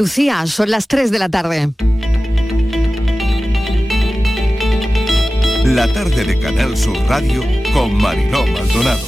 Lucía, son las 3 de la tarde. La tarde de Canal Sur Radio con Mariló Maldonado.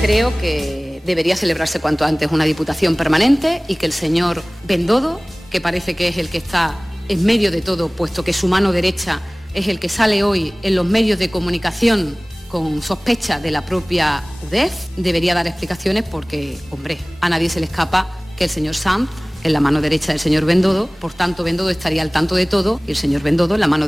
Creo que debería celebrarse cuanto antes una diputación permanente y que el señor Bendodo, que parece que es el que está en medio de todo, puesto que su mano derecha es el que sale hoy en los medios de comunicación con sospecha de la propia UDEF, debería dar explicaciones porque, hombre, a nadie se le escapa que el señor Sam en la mano derecha del señor Bendodo, por tanto Bendodo estaría al tanto de todo y el señor Bendodo en la mano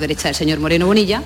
derecha del señor Moreno Bonilla.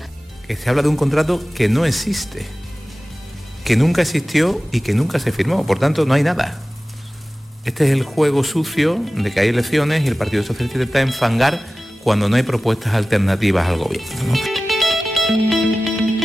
Que se habla de un contrato que no existe, que nunca existió y que nunca se firmó, por tanto no hay nada. Este es el juego sucio de que hay elecciones y el Partido Socialista intenta enfangar cuando no hay propuestas alternativas al gobierno.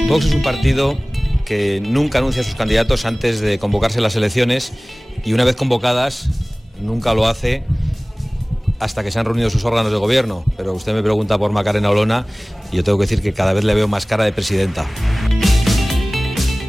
Vox es un partido que nunca anuncia a sus candidatos antes de convocarse las elecciones y una vez convocadas nunca lo hace hasta que se han reunido sus órganos de gobierno. Pero usted me pregunta por Macarena Olona y yo tengo que decir que cada vez le veo más cara de presidenta.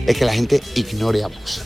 Es que la gente ignore a Vox,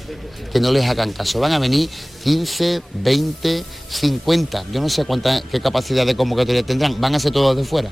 que no les hagan caso. Van a venir 15, 20, 50, yo no sé cuánta, qué capacidad de convocatoria tendrán. Van a ser todos de fuera,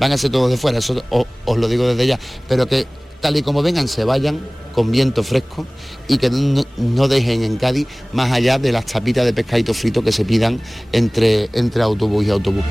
van a ser todos de fuera, eso os, os lo digo desde ya. Pero que tal y como vengan se vayan con viento fresco y que no, no dejen en Cádiz más allá de las tapitas de pescadito frito que se pidan entre, entre autobús y autobús.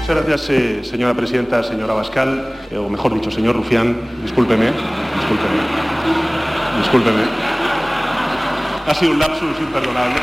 Muchas gracias, eh, señora presidenta, señora Bascal, eh, o mejor dicho, señor Rufián, discúlpeme, discúlpeme, discúlpeme. Ha sido un lapsus imperdonable.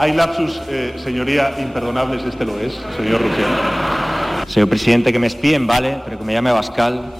Hay lapsus, eh, señoría, imperdonables, este lo es, señor Rufián. Señor presidente, que me espíen, vale, pero que me llame Bascal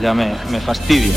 ya me, me fastidia.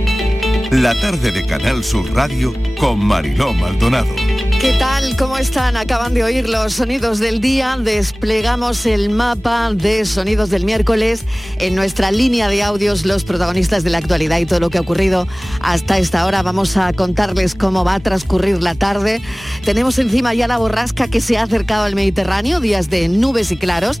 La tarde de Canal Sur Radio con Mariló Maldonado. ¿Qué tal? ¿Cómo están? Acaban de oír los sonidos del día. Desplegamos el mapa de sonidos del miércoles en nuestra línea de audios, los protagonistas de la actualidad y todo lo que ha ocurrido hasta esta hora. Vamos a contarles cómo va a transcurrir la tarde. Tenemos encima ya la borrasca que se ha acercado al Mediterráneo, días de nubes y claros,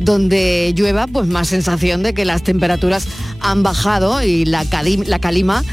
donde llueva, pues más sensación de que las temperaturas han bajado y la, cali- la calima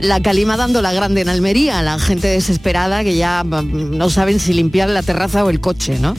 la calima dando la grande en Almería, la gente desesperada que ya mm, no saben si limpiar la terraza o el coche, ¿no?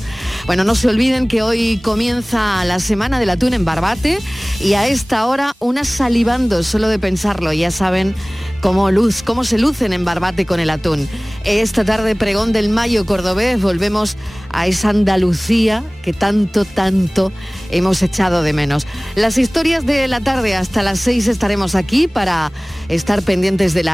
Bueno, no se olviden que hoy comienza la semana del atún en Barbate y a esta hora unas salivando solo de pensarlo, ya saben cómo luz, cómo se lucen en Barbate con el atún. Esta tarde pregón del Mayo cordobés, volvemos a esa Andalucía que tanto, tanto hemos echado de menos. Las historias de la tarde hasta las seis estaremos aquí para estar pendientes de la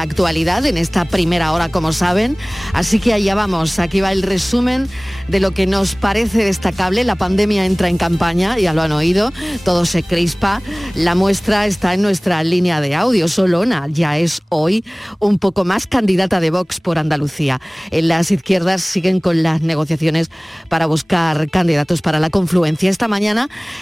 actualidad en esta primera hora, como saben. Así que allá vamos, aquí va el resumen de lo que nos parece destacable. La pandemia entra en campaña, ya lo han oído, todo se crispa. La muestra está en nuestra línea de audio. Solona ya es hoy un poco más candidata de Vox por Andalucía. En las izquierdas siguen con las negociaciones para buscar candidatos para la confluencia. Esta mañana,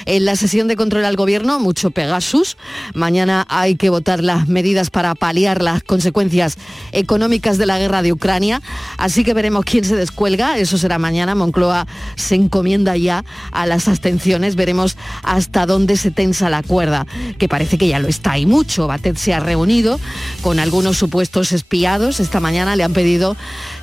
en la sesión de control al gobierno, mucho Pegasus. Mañana hay que votar las medidas para paliar las consecuencias económicas de la guerra de Ucrania. Así que veremos quién se descuelga. Eso será mañana. Moncloa se encomienda ya a las abstenciones. Veremos hasta dónde se tensa la cuerda, que parece que ya lo está. Y mucho. Batet se ha reunido con algunos supuestos espiados. Esta mañana le han pedido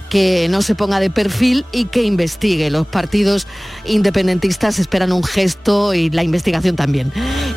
que no se ponga de perfil y que investigue. Los partidos independentistas esperan un gesto y la investigación también.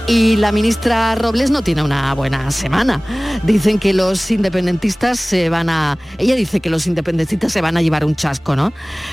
Y la ministra Robles no tiene una buena semana. Dicen que los independentistas se van a... Ella dice que los independentistas se van a llevar un chasco, ¿no?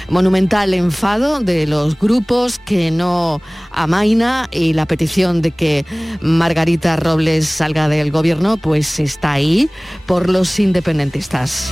Monumental enfado de los grupos que no amaina y la petición de que Margarita Robles salga del gobierno pues está ahí por los independentistas.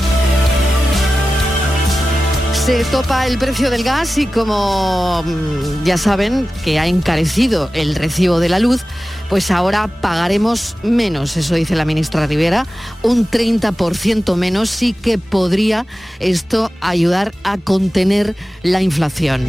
Se topa el precio del gas y como mm, ya saben que ha encarecido el recibo de la luz, pues ahora pagaremos menos, eso dice la ministra Rivera, un 30% menos, sí que podría esto ayudar a contener la inflación.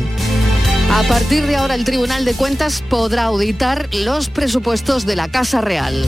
A partir de ahora el Tribunal de Cuentas podrá auditar los presupuestos de la Casa Real.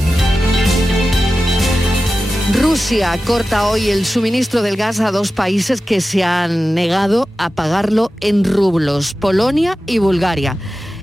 Rusia corta hoy el suministro del gas a dos países que se han negado a pagarlo en rublos, Polonia y Bulgaria.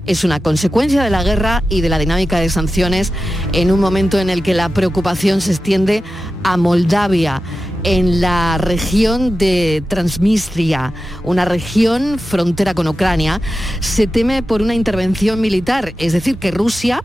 es una consecuencia de la guerra y de la dinámica de sanciones en un momento en el que la preocupación se extiende a Moldavia en la región de Transnistria, una región frontera con Ucrania, se teme por una intervención militar, es decir, que Rusia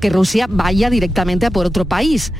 que Rusia vaya directamente a por otro país.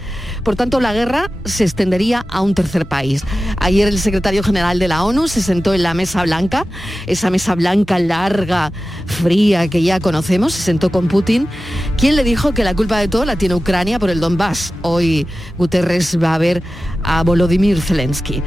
Por tanto, la guerra se extendería a un tercer país. Ayer el secretario general de la ONU se sentó en la Mesa Blanca, esa Mesa Blanca larga, fría, que ya conocemos, se sentó con Putin, quien le dijo que la culpa de todo la tiene Ucrania por el Donbass. Hoy Guterres va a ver a Volodymyr Zelensky.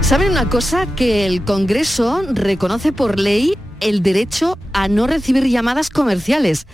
¿Saben una cosa? Que el Congreso reconoce por ley el derecho a no recibir llamadas comerciales.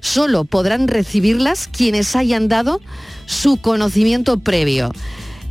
Solo podrán recibirlas quienes hayan dado su conocimiento previo.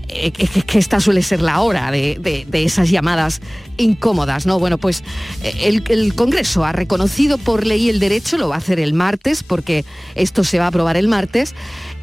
Es eh, que esta suele ser la hora de, esas llamadas incómodas, ¿no? Bueno, pues eh, el, el, Congreso ha reconocido por ley el derecho, lo va a hacer el martes, porque esto se va a aprobar el martes,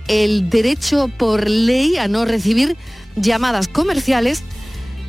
el derecho por ley a no recibir llamadas comerciales,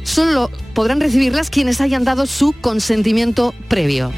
solo podrán recibirlas quienes hayan dado su consentimiento previo.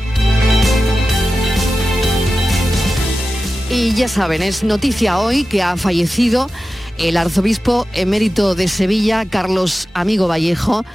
Y ya saben, es noticia hoy que ha fallecido el arzobispo emérito de Sevilla, Carlos Amigo Vallejo.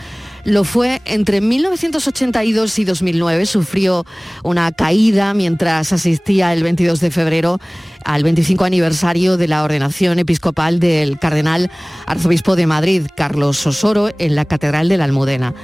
Lo fue entre 1982 y 2009. Sufrió una caída mientras asistía el 22 de febrero al 25 aniversario de la ordenación episcopal del cardenal arzobispo de Madrid, Carlos Osoro, en la Catedral de la Almudena.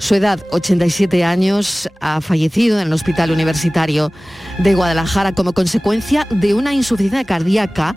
Su edad, 87 años, ha fallecido en el Hospital Universitario de Guadalajara como consecuencia de una insuficiencia cardíaca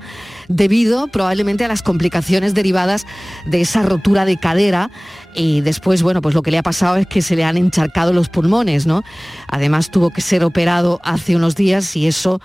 debido probablemente a las complicaciones derivadas de esa rotura de cadera y después, bueno, pues lo que le ha pasado es que se le han encharcado los pulmones, ¿no? Además tuvo que ser operado hace unos días y eso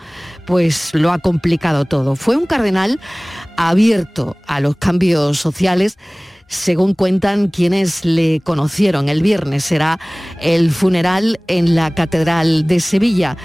pues lo ha complicado todo. Fue un cardenal abierto a los cambios sociales según cuentan quienes le conocieron. El viernes será el funeral en la Catedral de Sevilla.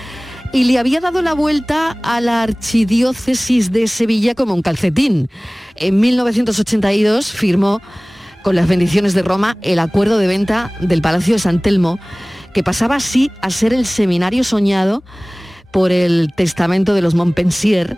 Y le había dado la vuelta a la archidiócesis de Sevilla como un calcetín. En 1982 firmó con las bendiciones de Roma el acuerdo de venta del Palacio de San Telmo, que pasaba así a ser el seminario soñado por el testamento de los Montpensier,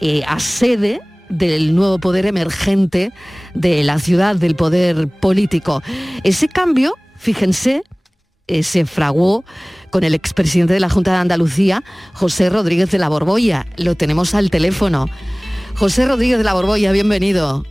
eh, a sede del nuevo poder emergente de la ciudad, del poder político. Ese cambio, fíjense, eh, se fraguó con el expresidente de la Junta de Andalucía, José Rodríguez de la Borbolla. Lo tenemos al teléfono. José Rodríguez de la Borbolla, bienvenido.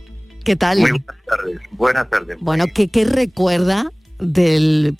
¿Qué tal? Muy buenas tardes. Buenas tardes. Bueno, ¿qué, qué recuerda del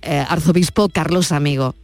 eh, arzobispo Carlos Amigo?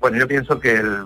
Bueno, yo pienso que el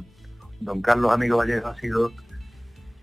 don Carlos Amigo Vallejo ha sido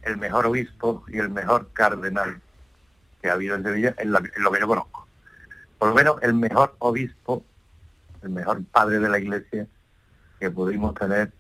el mejor obispo y el mejor cardenal que ha habido en Sevilla, en, lo que yo conozco. Por lo menos el mejor obispo, el mejor padre de la iglesia que pudimos tener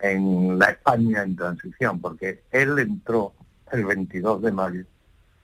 en la España en transición, porque él entró el 22 de mayo,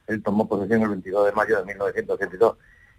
él tomó posesión el 22 de mayo de 1982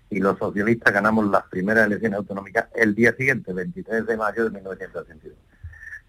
y los socialistas ganamos las primeras elecciones autonómicas el día siguiente, el 23 de mayo de 1982.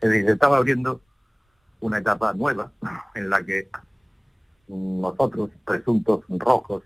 Es decir, se estaba abriendo una etapa nueva en la que nosotros, presuntos rojos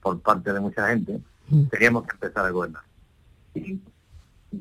por parte de mucha gente, mm. teníamos que empezar a gobernar. Y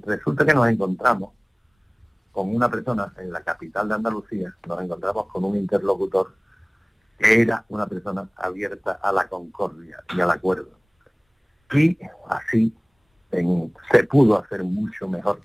resulta que nos encontramos con una persona en la capital de Andalucía, nos encontramos con un interlocutor que era una persona abierta a la concordia y al acuerdo. Y así se pudo hacer mucho mejor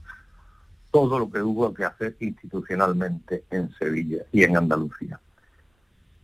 todo lo que hubo que hacer institucionalmente en Sevilla y en Andalucía.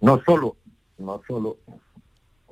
No solo, no solo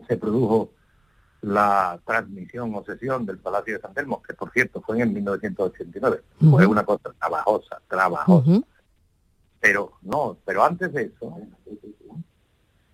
se produjo la transmisión o sesión del Palacio de San Telmo, que por cierto fue en 1989, fue una cosa trabajosa, trabajosa. Pero no, pero antes de eso,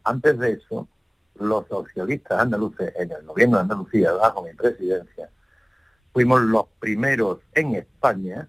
antes de eso, los socialistas andaluces en el gobierno de Andalucía, bajo mi presidencia, fuimos los primeros en España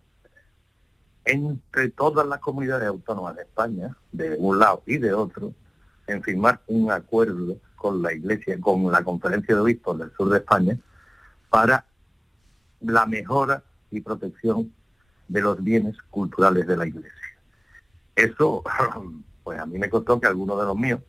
entre todas las comunidades autónomas de España, de un lado y de otro, en firmar un acuerdo con la Iglesia, con la Conferencia de Obispos del Sur de España, para la mejora y protección de los bienes culturales de la Iglesia. Eso, pues a mí me costó que algunos de los míos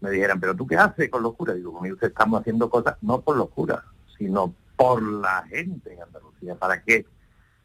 me dijeran, pero tú qué haces con locura? Digo, conmigo estamos haciendo cosas no por locura, sino por la gente en Andalucía, para que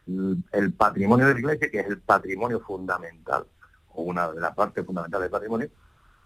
el patrimonio de la iglesia, que es el patrimonio fundamental, o una de las partes fundamentales del patrimonio,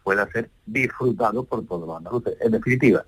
pueda ser disfrutado por todos los andaluces. En definitiva,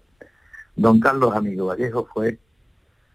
don Carlos Amigo Vallejo fue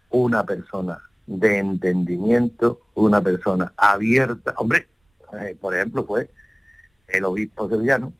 una persona de entendimiento, una persona abierta. Hombre, eh, por ejemplo, fue el obispo sevillano,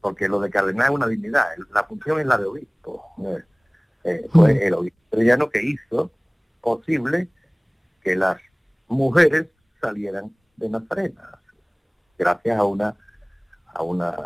porque lo de cardenal es una dignidad, la función es la de obispo. Eh, eh, fue el obispo sevillano que hizo posible que las mujeres salieran de Nazarena, gracias a una, a una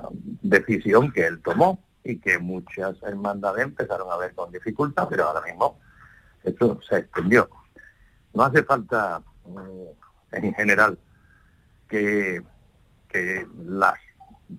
decisión que él tomó y que muchas hermandades empezaron a ver con dificultad, pero ahora mismo eso se extendió. No hace falta, eh, en general, que, que las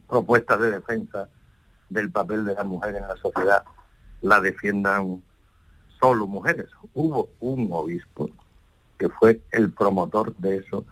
propuestas de defensa del papel de las mujeres en la sociedad la defiendan solo mujeres. Hubo un obispo que fue el promotor de eso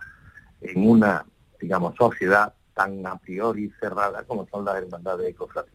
en una, digamos, sociedad tan a priori cerrada como son las hermandades de cofradía.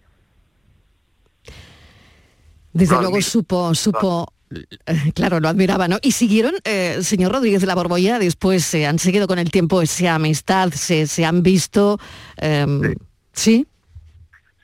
Desde luego supo, supo, eh, claro, lo admiraba, ¿no? Y siguieron, eh, señor Rodríguez de la Borbolla, después se han seguido con el tiempo esa amistad, se, se han visto, em, ¿sí?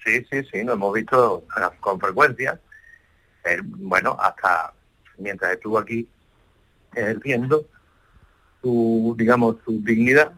¿sí? Sí, sí, nos hemos visto con frecuencia. bueno, hasta mientras estuvo aquí ejerciendo su, digamos, su dignidad,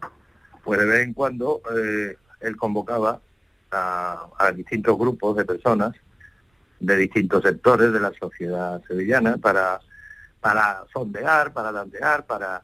pues de vez en cuando eh, él convocaba a, distintos grupos de personas de distintos sectores de la sociedad sevillana para, para sondear, para dandear, para,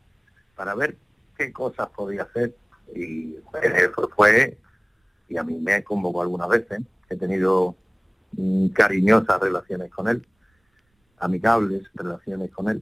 para ver qué cosas podía hacer. Y eso fue, y a mí me convocó algunas veces, he tenido mm, cariñosas relaciones con él, amigables relaciones con él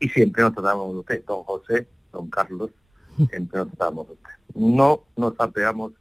y siempre nos tratamos de usted, don José, don Carlos, siempre nos tratamos de usted. No nos apeamos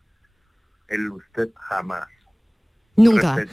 el usted jamás. Nunca,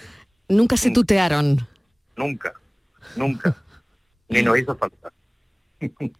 nunca se tutearon. Nunca, nunca, ni nos hizo falta.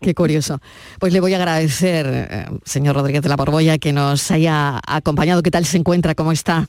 Qué curioso. Pues le voy a agradecer, eh, señor Rodríguez de la Borbolla, que nos haya acompañado. ¿Qué tal se encuentra? ¿Cómo está?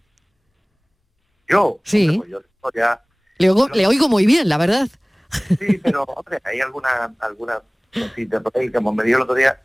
Yo, sí. Pues yo ya, le, le oigo muy bien, la verdad. Sí, pero hombre, hay alguna, alguna cosita por ahí, como me dio el otro día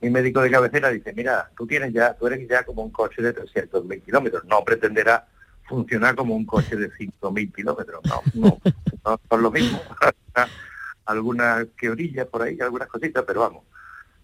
mi médico de cabecera, dice, mira, tú tienes ya, tú eres ya como un coche de 300.000 kilómetros, no pretenderá funcionar como un coche de 5.000 kilómetros, no, no, no son lo mismo. algunas que orillas por ahí, algunas cositas, pero vamos,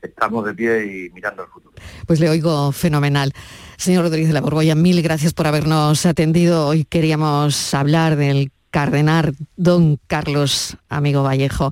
estamos de pie y mirando al futuro. Pues le oigo fenomenal. Señor Rodríguez de la Borbolla, mil gracias por habernos atendido. Hoy queríamos hablar del cardenal don Carlos Amigo Vallejo,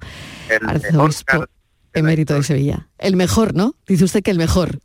el arzobispo emérito de Sevilla. El mejor, ¿no? Dice usted que el mejor.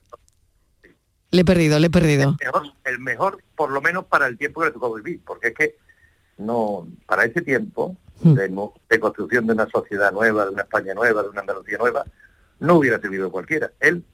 Le he perdido, le he perdido. El mejor, por lo menos para el tiempo que le tocó vivir, porque es que no, para ese tiempo hmm. de, construcción de una sociedad nueva, de una España nueva, de una Andalucía nueva, no hubiera servido cualquiera. Él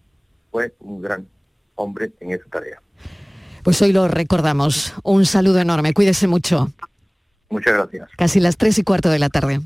fue un gran hombre en esa tarea. Pues hoy lo recordamos. Un saludo enorme. Cuídese mucho. Muchas gracias. Casi las tres y cuarto de la tarde.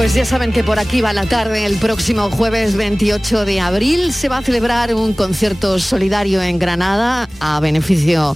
Pues ya saben que por aquí va la tarde, el próximo jueves 28 de abril se va a celebrar un concierto solidario en Granada a beneficio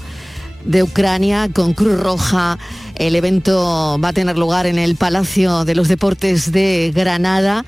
de Ucrania con Cruz Roja. El evento va a tener lugar en el Palacio de los Deportes de Granada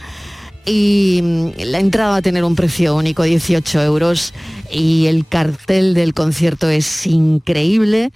y la entrada va a tener un precio único, 18 euros, y el cartel del concierto es increíble,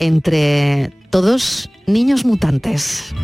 entre todos niños mutantes.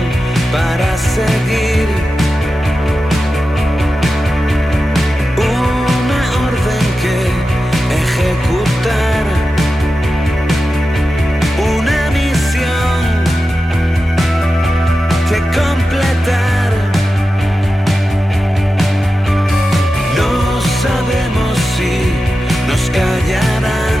harán.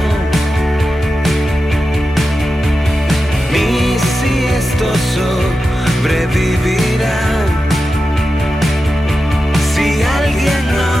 Mi esto sobrevivirá. Si alguien no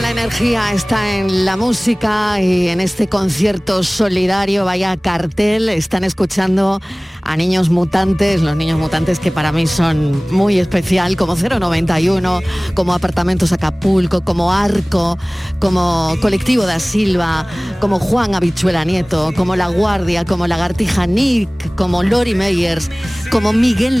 energía está en la música y en este concierto solidario, vaya cartel, están escuchando a niños mutantes, los niños mutantes que para mí son muy especial, como 091, como Apartamentos Acapulco, como Arco, como Colectivo da Silva, como Juan Habichuela Nieto, como La Guardia, como Lagartija Nick, como Lori Meyers, como Miguel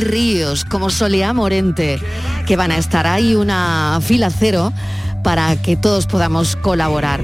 Ríos, como Soleá Morente, que van a estar ahí una fila cero para que todos podamos colaborar.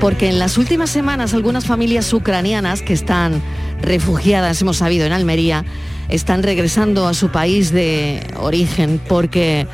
Porque en las últimas semanas algunas familias ucranianas que están refugiadas, hemos sabido, en Almería, están regresando a su país de origen porque,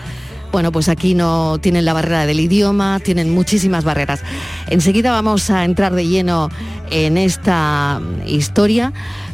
bueno, pues aquí no tienen la barrera del idioma, tienen muchísimas barreras. Enseguida vamos a entrar de lleno en esta historia,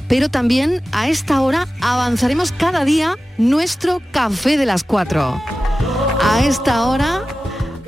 pero también a esta hora avanzaremos cada día nuestro café de las cuatro. A esta hora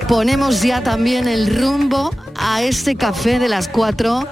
ponemos ya también el rumbo a ese café de las cuatro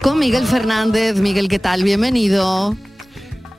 con Miguel Fernández. Miguel, ¿qué tal? Bienvenido.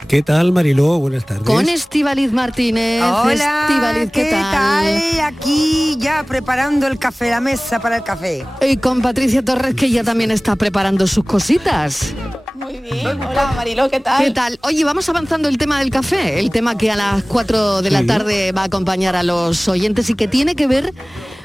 ¿Qué tal, Mariló? Buenas tardes. Con Estivaliz Martínez. Hola, Estíbaliz, ¿qué, tal? Aquí ya preparando el café, la mesa para el café. Y con Patricia Torres, que ya también está preparando sus cositas. Muy bien. Hola, Mariló, ¿qué tal? ¿Qué tal? Oye, vamos avanzando el tema del café, el tema que a las 4 de la Sí. tarde va a acompañar a los oyentes y que tiene que ver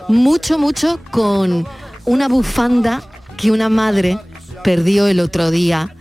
mucho, mucho con una bufanda que una madre perdió el otro día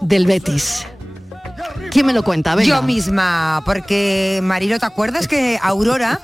del Betis. ¿Quién me lo cuenta? Venga. Yo misma, porque Marilo, ¿te acuerdas que Aurora,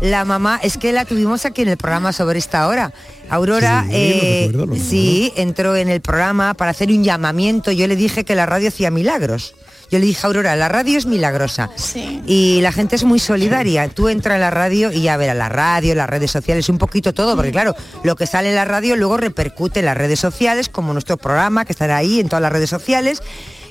la mamá, es que la tuvimos aquí en el programa sobre esta hora? Aurora, Sí, eh, sí, entró en el programa para hacer un llamamiento. Yo le dije que la radio hacía milagros. Yo le dije a Aurora, la radio es milagrosa. Sí. Y la gente es muy solidaria. Tú entras en la radio y ya verás la radio, las redes sociales, un poquito todo, porque claro, lo que sale en la radio luego repercute en las redes sociales, como nuestro programa, que estará ahí en todas las redes sociales.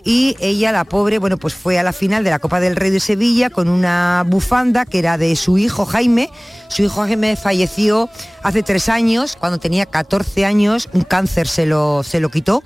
Y ella, la pobre, bueno, pues fue a la final de la Copa del Rey de Sevilla con una bufanda que era de su hijo Jaime. Su hijo Jaime falleció hace tres años, cuando tenía 14 años, un cáncer se lo, se lo quitó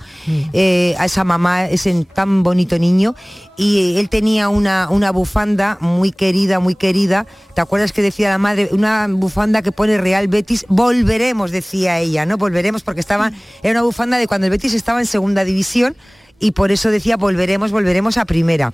eh, a esa mamá, ese tan bonito niño. Y él tenía una, una bufanda muy querida, muy querida. ¿Te acuerdas que decía la madre? Una bufanda que pone Real Betis. Volveremos, decía ella, ¿no? Volveremos porque estaba, era una bufanda de cuando el Betis estaba en segunda división y por eso decía volveremos, volveremos a primera.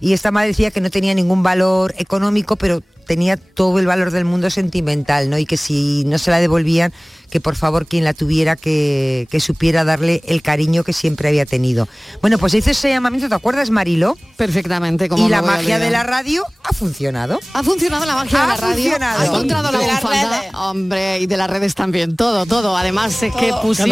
Y esta madre decía que no tenía ningún valor económico, pero tenía todo el valor del mundo sentimental, ¿no? Y que si no se la devolvían, que por favor quien la tuviera que, que supiera darle el cariño que siempre había tenido. Bueno, pues hizo ese llamamiento, ¿te acuerdas, Marilo? Perfectamente. como Y la magia de la radio ha funcionado. Ha funcionado la magia Ha de la radio. funcionado. Ha encontrado la bufanda. Hombre, y de las redes también. Todo, todo. Además es que pusimos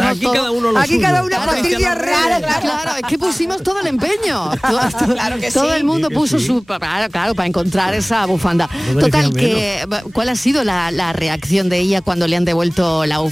Cada- aquí todo- cada uno lo Aquí suyo. cada una Claro, Patricia Claro, es que pusimos todo el empeño. Todo, Claro que todo sí. el mundo Sí puso sí. su claro, claro, para encontrar esa bufanda. No Total, que ¿cuál ha sido la, la reacción de ella cuando le han devuelto la bufanda?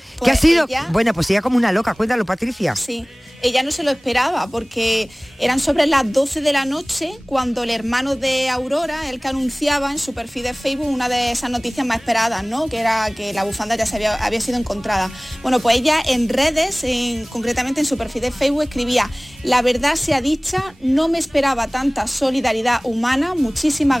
¿Qué ha Pues sido? ella- Bueno, pues ella como una loca, cuéntalo, Patricia. Sí, ella no se lo esperaba porque eran sobre las 12 de la noche cuando el hermano de Aurora, el que anunciaba en su perfil de Facebook una de esas noticias más esperadas, ¿no? Que era que la bufanda ya se había, había sido encontrada. Bueno, pues ella en redes, en- concretamente en su perfil de Facebook, escribía, la verdad sea dicha, no me esperaba tanta solidaridad humana, muchísimas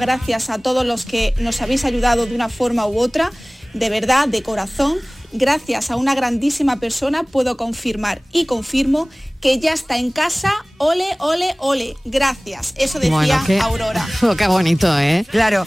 gracias a todos los que nos habéis ayudado de una forma u otra, de verdad, de corazón. Gracias a una grandísima persona puedo confirmar y confirmo que ya está en casa. Ole, ole, ole. Gracias. Eso decía Bueno, qué- Aurora. Oh, qué bonito, ¿eh? Claro.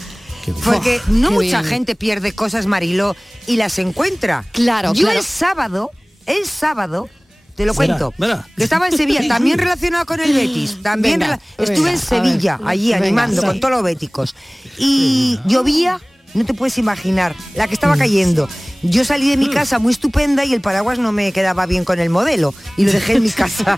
Porque Oh, no qué mucha bien. gente pierde cosas, Mariló, y las encuentra. Claro, Yo claro. el sábado, el sábado, te lo cuento, que estaba en Sevilla, también relacionado con el Betis, también Venga, estuve en ver. Sevilla, allí Venga, animando sí. con todos los béticos. Y llovía, no te puedes imaginar, la que Mm. estaba cayendo. Yo salí de mi casa muy estupenda y el paraguas no me quedaba bien con el modelo y lo dejé en mi casa.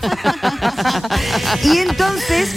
y entonces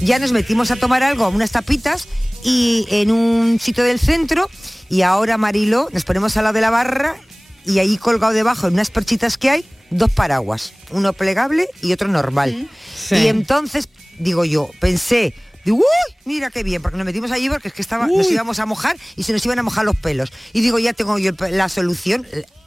ya nos metimos a tomar algo, unas tapitas y en un sitio del centro y ahora Marilo nos ponemos al lado de la barra y ahí colgado debajo en unas perchitas que hay dos paraguas, uno plegable y otro normal. Sí. Y entonces digo yo, pensé, digo, uy, mira qué bien, porque nos metimos allí porque es que estaba, nos íbamos a mojar y se nos iban a mojar los pelos. Y digo, ya tengo yo la solución.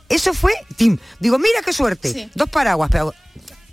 Eso fue, Tim. Digo, mira qué suerte. Sí. Dos paraguas, pero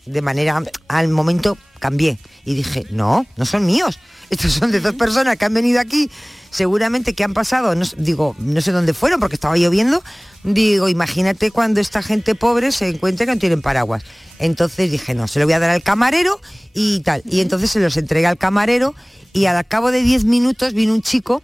de manera al momento cambié. Y dije, no, no son míos. Estos son de dos personas que han venido aquí, seguramente que han pasado, no, digo, no sé dónde fueron porque estaba lloviendo. Digo, imagínate cuando esta gente pobre se encuentre que no tienen paraguas. Entonces dije, no, se lo voy a dar al camarero y tal. Y entonces se los entregué al camarero y al cabo de 10 minutos vino un chico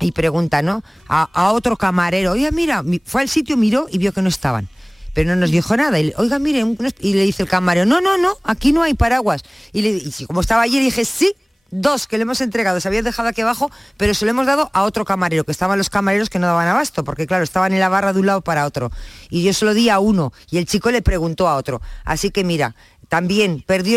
y pregunta, ¿no? A, otro camarero, oiga, mira, mi- fue al sitio, miró y vio que no estaban. Pero no nos dijo nada. Y, le- oiga, mire, y le dice el camarero, no, no, no, aquí no hay paraguas. Y, le, y como estaba allí, dije, sí, dos que le hemos entregado, se habían dejado aquí abajo, pero se lo hemos dado a otro camarero, que estaban los camareros que no daban abasto, porque claro, estaban en la barra de un lado para otro. Y yo se lo di a uno, y el chico le preguntó a otro. Así que mira, también perdió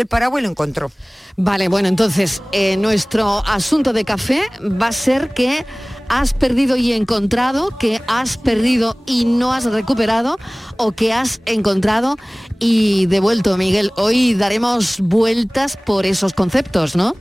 el paraguas y lo encontró. Vale, bueno, entonces eh, nuestro asunto de café va a ser que has perdido y encontrado, que has perdido y no has recuperado, o que has encontrado y devuelto, Miguel. Hoy daremos vueltas por esos conceptos, ¿no?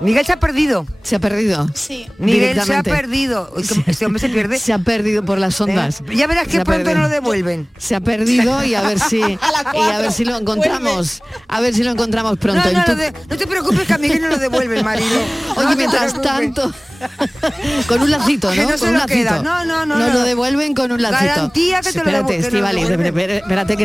Miguel se ha perdido. Se ha perdido. Sí. Miguel se ha perdido. Uy, ¿cómo- Este hombre se pierde. Se ha perdido por las ondas. ¿Eh? Ya verás que pronto perdido. no lo devuelven. Se ha perdido y a ver si A y a ver si lo encontramos. A ver si lo encontramos pronto. No, de- te preocupes que a Miguel no lo devuelven, Marilo. Oye, mientras preocupes. tanto, con un lacito, ¿no? Que no con se un lo queda. No, no, no, Nos no. lo devuelven con un lacito. Garantía que te lo Espérate, lo devuelven. espérate que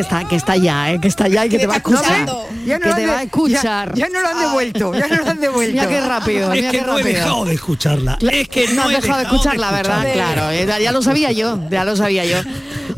está, que está ya, ¿eh? que está ya y que te va a escuchar. Ya no que lo te han va a escuchar. Ya, ya no lo han devuelto, ya no lo han devuelto. Mira qué rápido, Es que qué no he dejado de escucharla. Es que no he dejado de escucharla, ¿verdad? Claro, eh, ya lo sabía yo, ya lo sabía yo.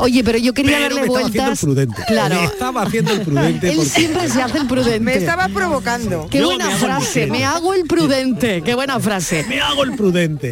Oye, pero yo quería Pero darle me estaba haciendo el vueltas. prudente. Claro. Me estaba haciendo el prudente Él siempre se hace el prudente. Me estaba provocando. Qué buena frase, me hago el prudente, qué buena frase. Me hago el prudente.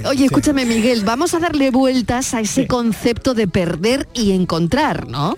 Oye, escúchame Miguel, vamos a darle vueltas a ese concepto de perder y encontrar, ¿no?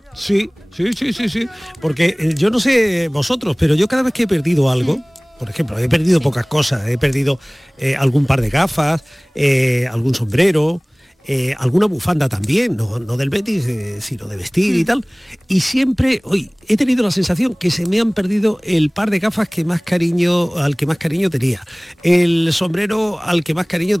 Sí, sí, sí, sí, sí. Porque eh, yo no sé vosotros, pero yo cada vez que he perdido algo, por ejemplo, he perdido pocas cosas, he perdido eh, algún par de gafas, eh, algún sombrero, eh, alguna bufanda también, no, no del Betis, eh, sino de vestir y tal. Y siempre, hoy he tenido la sensación que se me han perdido el par de gafas que más cariño, al que más cariño tenía, el sombrero al que más cariño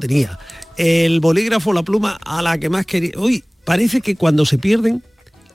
tenía, el bolígrafo, la pluma a la que más quería. Hoy parece que cuando se pierden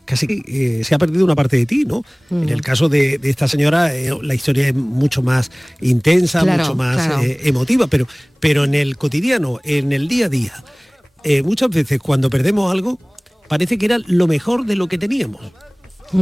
casi que eh, se ha perdido una parte de ti, ¿no? En el caso de, de esta señora, eh, la historia es mucho más intensa, Claro, mucho más claro. eh, emotiva, pero, pero en el cotidiano, en el día a día, eh, muchas veces cuando perdemos algo, parece que era lo mejor de lo que teníamos. Y,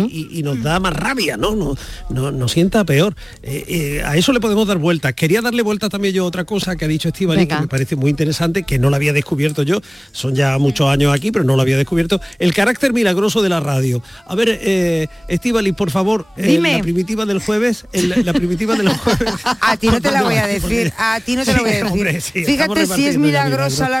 y- y nos da más rabia, ¿no? Nos, nos- nos sienta peor. Eh, eh, a eso le podemos dar vueltas. Quería darle vueltas también yo a otra cosa que ha dicho Estivali, que me parece muy interesante, que no la había descubierto yo. Son ya muchos años aquí, pero no lo había descubierto. El carácter milagroso de la radio. A ver, eh, Estivali, por favor, Dime. la primitiva del jueves, el- la primitiva del jueves. A ti no te la voy a decir, a ti no te la voy a decir. hombre, sí, estamos Fíjate si es milagrosa milagros. la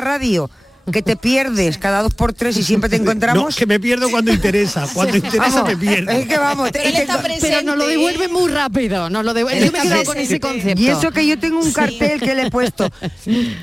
radio, que te pierdes cada dos por tres y siempre te encontramos. No, que me pierdo cuando interesa. Cuando interesa Vamos, me pierdo. Es que vamos, te- Pero él te- está presente. Pero nos lo devuelve muy rápido, nos lo devuelve. Yo me con ese concepto. y eso que yo tengo un cartel que le he puesto.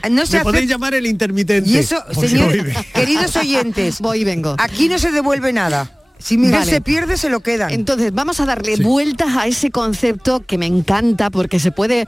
No se Me podéis llamar el intermitente. Y eso, señor, queridos oyentes, Voy y vengo. aquí no se devuelve nada. Si Miguel Vale. se pierde, se lo quedan. Entonces, vamos a darle vueltas a ese concepto que me encanta porque se puede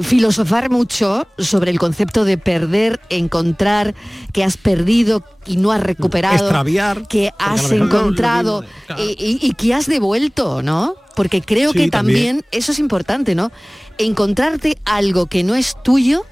filosofar mucho sobre el concepto de perder, encontrar, que has perdido y no has recuperado, Extraviar, que has no encontrado mismo, claro. y, y- y que has devuelto, ¿no? Porque creo Sí, que también, también. eso es importante, ¿no? Encontrarte algo que no es tuyo,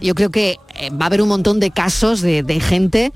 yo creo que eh, va a haber un montón de casos de, de gente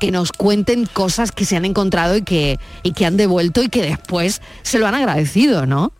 que nos cuenten cosas que se han encontrado y que, y que han devuelto y que después se lo han agradecido, ¿no?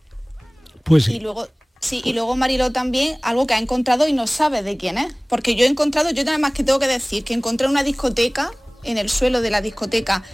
Pues Y sí. luego, sí, y luego Mariló también algo que ha encontrado y no sabe de quién es. Porque yo he encontrado, yo nada más que tengo que decir, que encontré en una discoteca, en el suelo de la discoteca,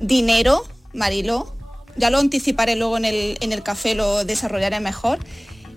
dinero, Mariló, ya lo anticiparé luego en el, en el café, lo desarrollaré mejor,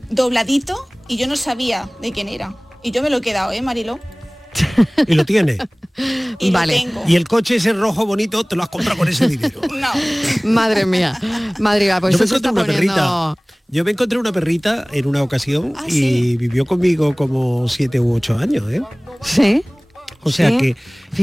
dobladito, y yo no sabía de quién era. Y yo me lo he quedado, ¿eh, Mariló? Y lo tiene. Y Vale. lo tengo. Y el coche ese rojo bonito te lo has comprado con ese dinero. No. Madre mía, madre mía, pues yo me encontré una poniendo... perrita. Yo me encontré una perrita en una ocasión Ah, y sí. vivió conmigo como siete u ocho años, ¿eh? Sí, O sea Sí, que,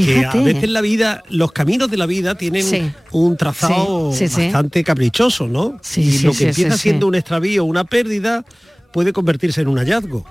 que a veces la vida, los caminos de la vida tienen Sí. un trazado Sí, sí, sí. bastante caprichoso, ¿no? Sí, y sí, lo que sí, empieza sí, sí. siendo un extravío, una pérdida, puede convertirse en un hallazgo.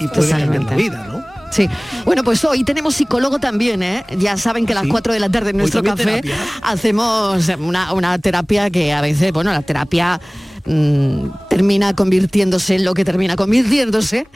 Y puede cambiar la vida, ¿no? Sí. Bueno, pues hoy tenemos psicólogo también, ¿eh? Ya saben que a las 4 de la tarde en nuestro café hacemos una, una terapia que a veces, bueno, la terapia mm, termina convirtiéndose en lo que termina convirtiéndose,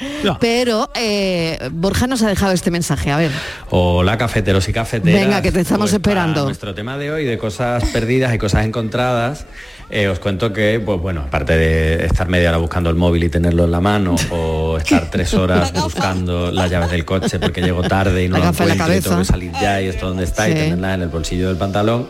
pero eh, Borja nos ha dejado este mensaje, a ver. Hola cafeteros y cafeteras. Venga, que te estamos Pues esperando. nuestro tema de hoy de cosas perdidas y cosas encontradas, eh, os cuento que, pues bueno, aparte de estar media hora buscando el móvil y tenerlo en la mano, o estar tres horas buscando las llaves del coche porque llego tarde y no La encuentro y tengo que salir ya y esto dónde está y tenerla en el bolsillo del pantalón,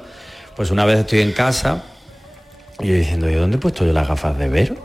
pues una vez estoy en casa y yo diciendo, ¿y dónde he puesto yo las gafas de Vero?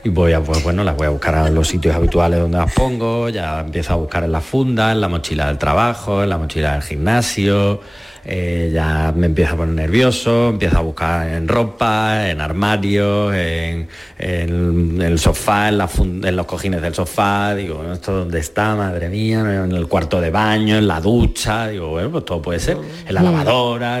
Y voy a, pues bueno, las voy a buscar a los sitios habituales donde las pongo, ya empiezo a buscar en la funda, en la mochila del trabajo, en la mochila del gimnasio, eh, ya me empiezo a poner nervioso, empiezo a buscar en ropa, en armarios, en, en el sofá, en, la fun- en los cojines del sofá, digo, ¿esto dónde está? Madre mía, en el cuarto de baño, en la ducha, digo, bueno, pues todo puede ser, en la Mm. lavadora,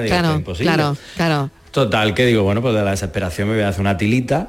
digo, esto es Claro, imposible. claro, claro. Total, que digo, bueno, pues de la desesperación me voy a hacer una tilita,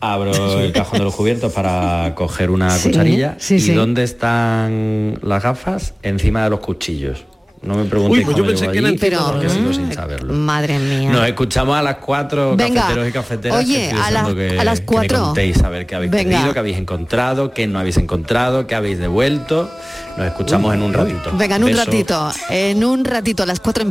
abro el cajón de los cubiertos para coger una Sí, cucharilla. sí, ¿Y sí. dónde están las gafas? Encima de los cuchillos. No me preguntéis Uy, pues yo pensé que allí, los porque sigo sin saberlo. Madre mía. Nos escuchamos a las cuatro Venga, cafeteros y cafeteras. oye, que a la- que, a las que cuatro. me contéis a ver qué habéis Venga. perdido, qué habéis encontrado, qué no habéis encontrado, qué habéis devuelto. Nos escuchamos en un ratito. Venga, en un Beso. ratito, en un ratito, a las 4 en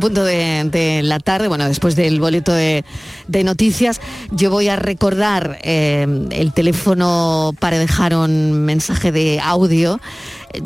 punto de, de la tarde, bueno, después del boleto de, de noticias, yo voy a recordar eh, el teléfono para dejar un mensaje de audio.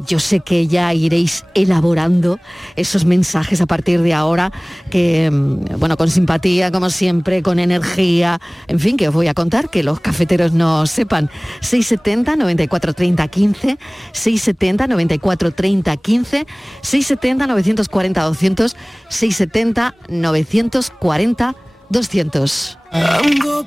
Yo sé que ya iréis elaborando esos mensajes a partir de ahora, que, mm, bueno, con simpatía, como siempre, con energía, en fin, que os voy a contar, que los cafeteros no sepan. 670 94 30 15, 670 94 30 15, 670 940 200, 670 940 200. Ando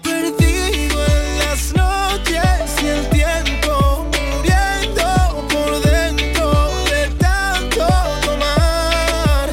perdido en las noches y el tiempo muriendo por dentro de tanto tomar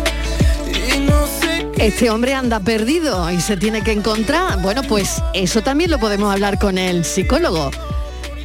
Este hombre anda perdido y se tiene que encontrar. Bueno, pues eso también lo podemos hablar con el psicólogo.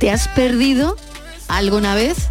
¿Te has perdido alguna vez?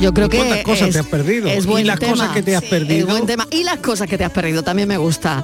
Yo creo que ¿Cuántas cosas es, te has perdido? es ¿Y buen las tema. cosas que te has Sí, perdido? es buen tema. Y las cosas que te has perdido también me gusta.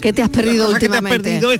¿Qué te has perdido cosas que te has últimamente? perdido,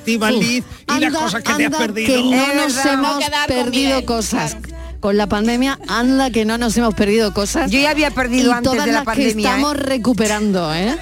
y las cosas que te has perdido. Que no Es nos hemos perdido cosas. Con la pandemia, anda que no nos hemos perdido cosas. Yo ya había perdido y antes todas de la las pandemia, Que estamos ¿eh? recuperando, ¿eh?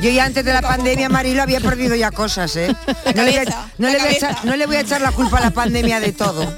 Yo ya antes de la pandemia, Marilo, había perdido ya cosas, ¿eh? No le, voy a, no le voy a echar, no le voy a echar la culpa a la pandemia de todo.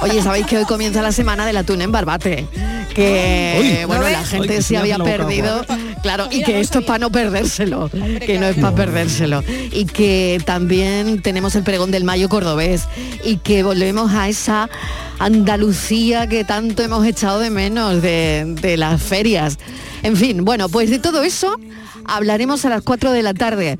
Oye, sabéis que hoy comienza la semana del atún en Barbate. Que Uy, bueno, ¿no la gente Ay, se había boca perdido. Claro, y que esto es para no perdérselo. Que no es para perdérselo. Y que también tenemos el pregón del Mayo cordobés. Y que volvemos a esa Andalucía que tanto hemos echado de menos de, de las ferias. En fin, bueno, pues de todo eso hablaremos a las 4 de la tarde.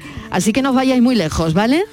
Así que no os vayáis muy lejos, ¿vale?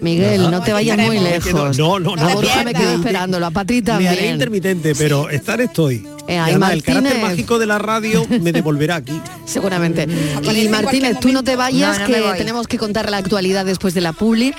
Miguel, no te vayas muy lejos. No, no, no. A Borja me quedo esperándolo, a Patri Me haré también. intermitente, pero estar estoy. Eh, Y el carácter mágico de la radio me devolverá aquí. Seguramente. Y Aparece en Martínez, tú no te vayas, No, no me que tenemos que contar la actualidad después de la publi.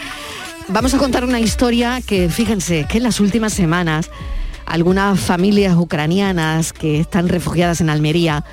Vamos a contar una historia que, fíjense, que en las últimas semanas algunas familias ucranianas que están refugiadas en Almería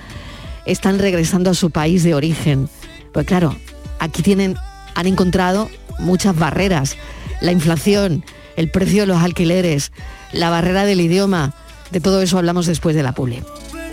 están regresando a su país de origen. Pues claro, aquí tienen, han encontrado muchas barreras. La inflación, el precio de los alquileres, la barrera del idioma. De todo eso hablamos después de la publi.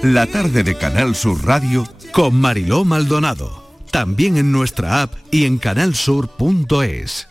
La tarde de Canal Sur Radio con Mariló Maldonado. También en nuestra app y en canalsur.es.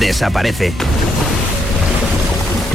Desaparece.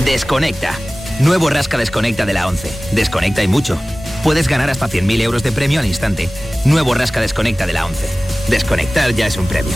Desconecta. Nuevo Rasca Desconecta de la 11. Desconecta y mucho. Puedes ganar hasta 100.000 euros de premio al instante. Nuevo Rasca Desconecta de la 11. Desconectar ya es un premio.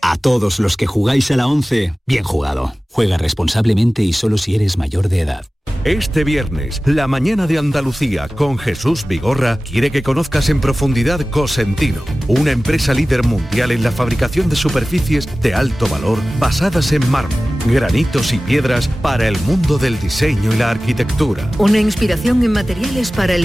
A todos los que jugáis a la 11, bien jugado. Juega responsablemente y solo si eres mayor de edad. Este viernes, la mañana de Andalucía con Jesús Vigorra quiere que conozcas en profundidad Cosentino, una empresa líder mundial en la fabricación de superficies de alto valor basadas en mármol, granitos y piedras para el mundo del diseño y la arquitectura. Una inspiración en materiales para el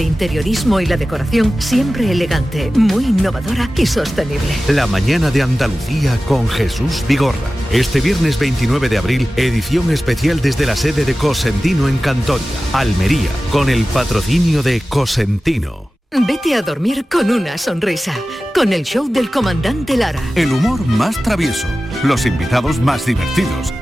interiorismo y la decoración, siempre elegante, muy innovadora y sostenible. La mañana de Andalucía con Jesús Vigorra. Este viernes 29 de abril, edición especial desde la sede de Cosentino en Cantoria, Almería, con el patrocinio de Cosentino. Vete a dormir con una sonrisa, con el show del comandante Lara. El humor más travieso, los invitados más divertidos,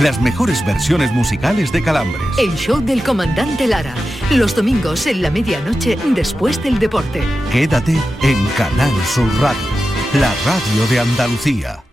las mejores versiones musicales de Calambres. El show del comandante Lara, los domingos en la medianoche después del deporte. Quédate en Canal Sur Radio, la radio de Andalucía.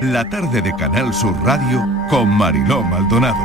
La tarde de Canal Sur Radio con Mariló Maldonado.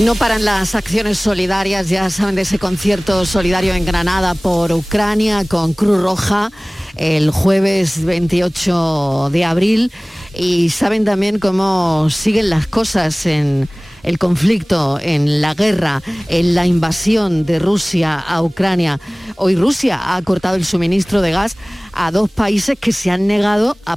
No paran las acciones solidarias, ya saben de ese concierto solidario en Granada por Ucrania con Cruz Roja el jueves 28 de abril y saben también cómo siguen las cosas en el conflicto, en la guerra, en la invasión de Rusia a Ucrania. Hoy Rusia ha cortado el suministro de gas a dos países que se han negado a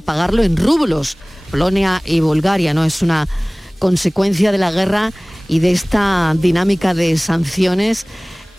pagarlo en rublos, Polonia y Bulgaria. No es una consecuencia de la guerra y de esta dinámica de sanciones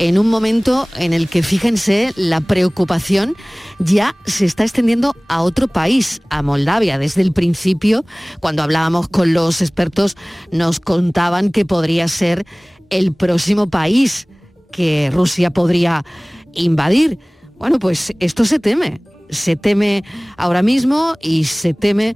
en un momento en el que, fíjense, la preocupación ya se está extendiendo a otro país, a Moldavia. Desde el principio, cuando hablábamos con los expertos, nos contaban que podría ser el próximo país que Rusia podría invadir. Bueno, pues esto se teme, se teme ahora mismo y se teme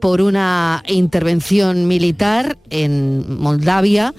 por una intervención militar en Moldavia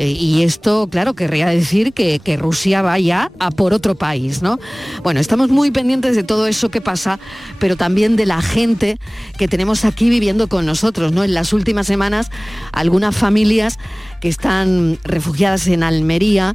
eh, y esto, claro, querría decir que, que, Rusia vaya a por otro país, ¿no? Bueno, estamos muy pendientes de todo eso que pasa, pero también de la gente que tenemos aquí viviendo con nosotros, ¿no? En las últimas semanas, algunas familias que están refugiadas en Almería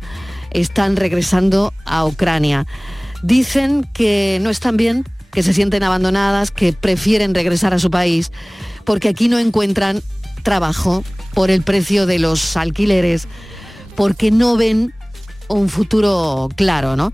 están regresando a Ucrania. Dicen que no están bien, que se sienten abandonadas, que prefieren regresar a su país, porque aquí no encuentran trabajo por el precio de los alquileres, porque no ven un futuro claro, ¿no?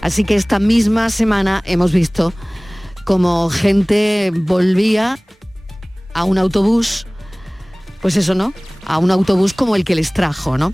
Así que esta misma semana hemos visto como gente volvía a un autobús, pues eso, ¿no? A un autobús como el que les trajo, ¿no?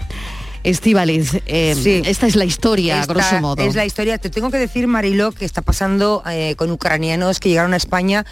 Estíbaliz, eh, sí. esta es la historia, esta grosso modo. Es la historia. Te tengo que decir, Mariló, que está pasando eh, con ucranianos que llegaron a España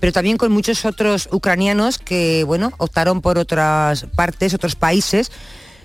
pero también con muchos otros ucranianos que, bueno, optaron por otras partes, otros países.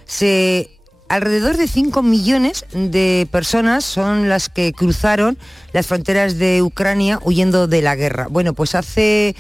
Se, alrededor de 5 millones de personas son las que cruzaron las fronteras de Ucrania huyendo de la guerra. Bueno, pues hace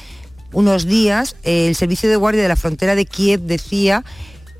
unos días el Servicio de Guardia de la Frontera de Kiev decía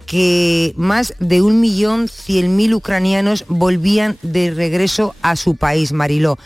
que más de 1.100.000 ucranianos volvían de regreso a su país, Mariló.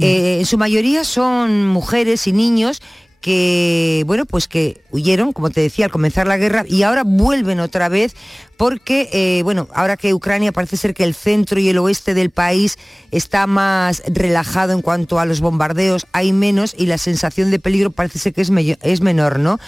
Eh, en su mayoría son mujeres y niños que, bueno, pues que huyeron, como te decía, al comenzar la guerra y ahora vuelven otra vez porque, eh, bueno, ahora que Ucrania parece ser que el centro y el oeste del país está más relajado en cuanto a los bombardeos, hay menos y la sensación de peligro parece ser que es, es menor, ¿no?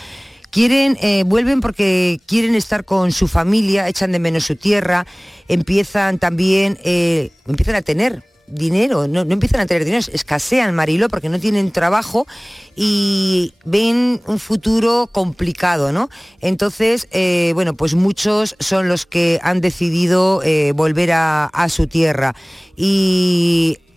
Quieren, eh, vuelven porque quieren estar con su familia, echan de menos su tierra, empiezan también, eh, empiezan a tener dinero, no, no empiezan a tener dinero, escasean Marilo porque no tienen trabajo y ven un futuro complicado, ¿no? Entonces, eh, bueno, pues muchos son los que han decidido eh, volver a, a su tierra. Y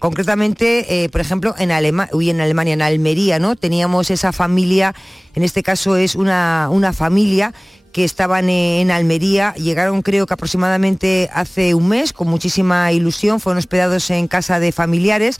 concretamente, eh, por ejemplo, en, en Alemania, en Almería, ¿no? Teníamos esa familia, en este caso es una, una familia que estaban eh, en Almería, llegaron creo que aproximadamente hace un mes, con muchísima ilusión, fueron hospedados en casa de familiares,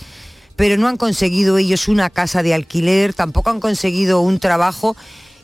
pero no han conseguido ellos una casa de alquiler, tampoco han conseguido un trabajo,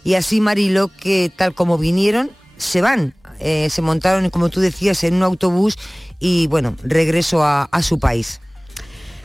y así Mariló, que tal como vinieron, se van, Eh, se montaron, como tú decías, en un autobús y bueno, regreso a su país.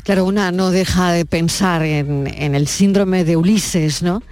Claro, una no deja de pensar en, el síndrome de Ulises, ¿no?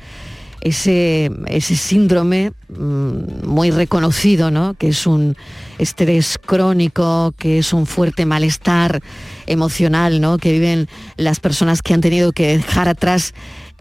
Ese, ese síndrome mm, muy reconocido, ¿no? Que es un estrés crónico, que es un fuerte malestar emocional, ¿no? Que viven las personas que han tenido que dejar atrás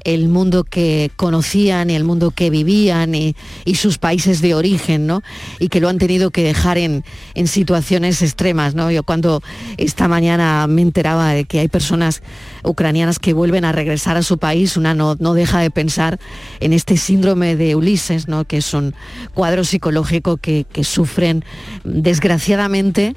el mundo que conocían y el mundo que vivían y, sus países de origen, ¿no? Y que lo han tenido que dejar en, en situaciones extremas, ¿no? Yo cuando esta mañana me enteraba de que hay personas ucranianas que vuelven a regresar a su país, una no, no deja de pensar en este síndrome de Ulises, ¿no? Que es un cuadro psicológico que, sufren desgraciadamente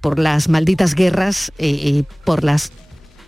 por las malditas guerras y por las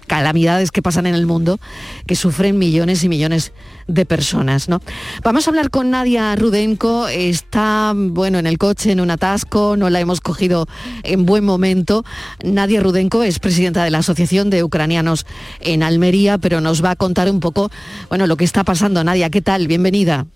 calamidades que pasan en el mundo que sufren millones y millones de personas, ¿no? Vamos a hablar con Nadia Rudenko, está bueno en el coche, en un atasco, no la hemos cogido en buen momento. Nadia Rudenko es presidenta de la Asociación de Ucranianos en Almería, pero nos va a contar un poco, bueno, lo que está pasando. Nadia, ¿qué tal? Bienvenida.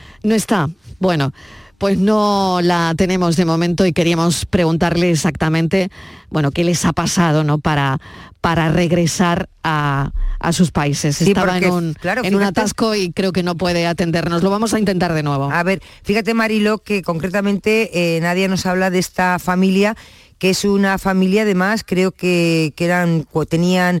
No está. Bueno, pues no la tenemos de momento y queríamos preguntarle exactamente, bueno, qué les ha pasado, ¿no? Para, para regresar a, a sus países. Sí, Estaba porque, en un, claro, en un atasco y creo que no puede atendernos. Lo vamos a intentar de nuevo. A ver, fíjate Marilo que concretamente eh, Nadia nos habla de esta familia que es una familia además creo que, que eran tenían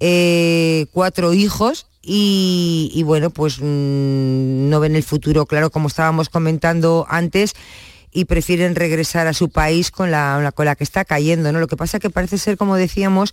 eh, cuatro hijos y, bueno pues mm, no ven el futuro claro como estábamos comentando antes y prefieren regresar a su país con la, la- con la que está cayendo no lo que pasa que parece ser como decíamos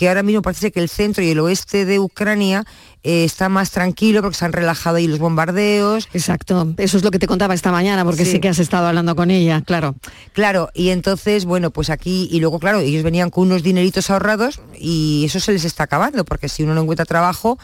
que ahora mismo parece que el centro y el oeste de Ucrania eh, está más tranquilo porque se han relajado ahí los bombardeos. Exacto, eso es lo que te contaba esta mañana, porque Sí. sí que has estado hablando con ella, claro. Claro, y entonces, bueno, pues aquí, y luego, claro, ellos venían con unos dineritos ahorrados y eso se les está acabando, porque si uno no encuentra trabajo,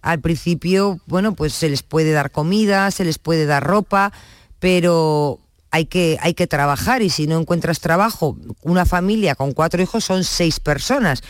al principio, bueno, pues se les puede dar comida, se les puede dar ropa, pero hay que, hay que trabajar y si no encuentras trabajo, una familia con cuatro hijos son seis personas.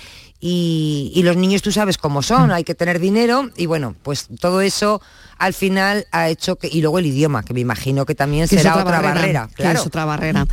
Y, y los niños tú sabes cómo son, hay que tener dinero y bueno, pues todo eso al final ha hecho que, y luego el idioma, que me imagino que también Que será otra, barrera. que claro. es otra barrera.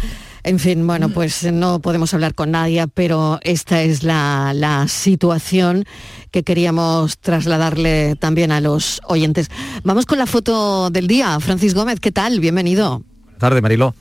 En fin, bueno, pues no podemos hablar con nadie, pero esta es la, la situación que queríamos trasladarle también a los oyentes. Vamos con la foto del día. Francis Gómez, ¿qué tal? Bienvenido. Buenas tardes, Mariló.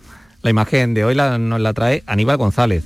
La imagen de hoy la- nos la trae Aníbal González.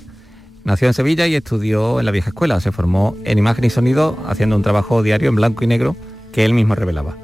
Nació en Sevilla y estudió en la vieja escuela. Se formó en imagen y sonido haciendo un trabajo diario en blanco y negro que él mismo revelaba.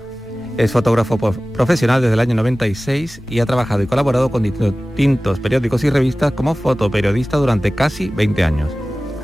Es fotógrafo profesional desde el año 96 y ha trabajado y colaborado con distintos periódicos y revistas como fotoperiodista durante casi 20 años.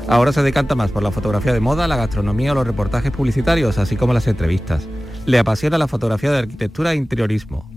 Ahora se decanta más por la fotografía de moda, la gastronomía o los reportajes publicitarios, así como las entrevistas. Le apasiona la fotografía de arquitectura e interiorismo.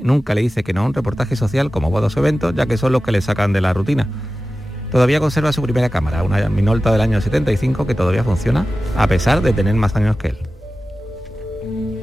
Nunca le dice que no a un reportaje social como bodas o eventos, ya que son los que le sacan de la rutina. Todavía conserva su primera cámara, una Minolta del año 75 que todavía funciona, a pesar de tener más años que él.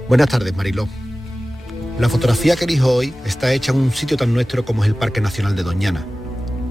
Buenas tardes, Mariló. La fotografía que elijo hoy está hecha en un sitio tan nuestro como es el Parque Nacional de Doñana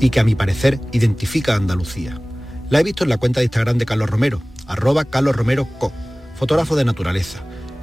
y que a mi parecer identifica a Andalucía. La he visto en la cuenta de Instagram de Carlos Romero, arroba Carlos Romero Co, fotógrafo de naturaleza.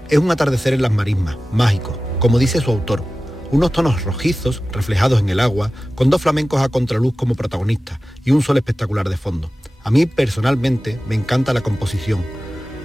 Es un atardecer en las marismas, mágico, como dice su autor. Unos tonos rojizos, reflejados en el agua, con dos flamencos a contraluz como protagonistas y un sol espectacular de fondo. A mí personalmente me encanta la composición.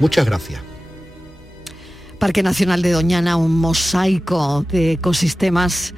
Muchas gracias. Parque Nacional de Doñana, un mosaico de ecosistemas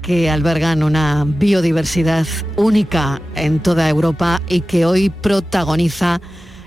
que albergan una biodiversidad única en toda Europa y que hoy protagoniza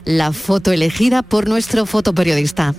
la foto elegida por nuestro fotoperiodista.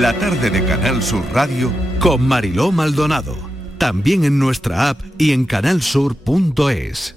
La tarde de Canal Sur Radio con Mariló Maldonado. También en nuestra app y en canalsur.es.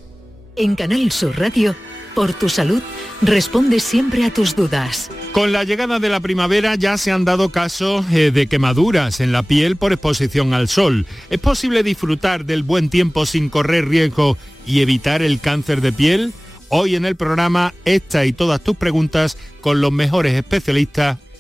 En Canal Sur Radio, por tu salud, responde siempre a tus dudas. Con la llegada de la primavera ya se han dado casos eh, de quemaduras en la piel por exposición al sol. ¿Es posible disfrutar del buen tiempo sin correr riesgo y evitar el cáncer de piel? Hoy en el programa esta y todas tus preguntas con los mejores especialistas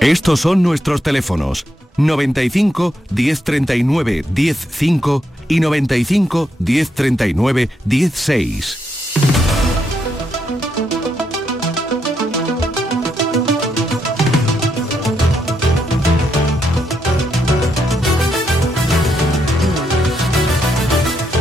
Estos son nuestros teléfonos 95 1039 105 y 95 1039 16.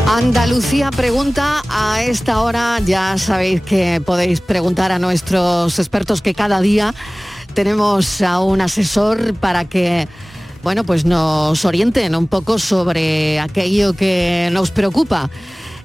Andalucía pregunta a esta hora, ya sabéis que podéis preguntar a nuestros expertos que cada día tenemos a un asesor para que bueno, pues nos orienten un poco sobre aquello que nos preocupa.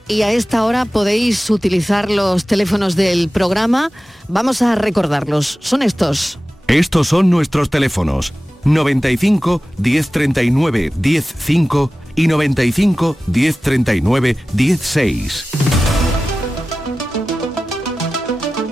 Y a esta hora podéis utilizar los teléfonos del programa. Vamos a recordarlos. Son estos. Estos son nuestros teléfonos 95 1039 105 y 95 1039 16.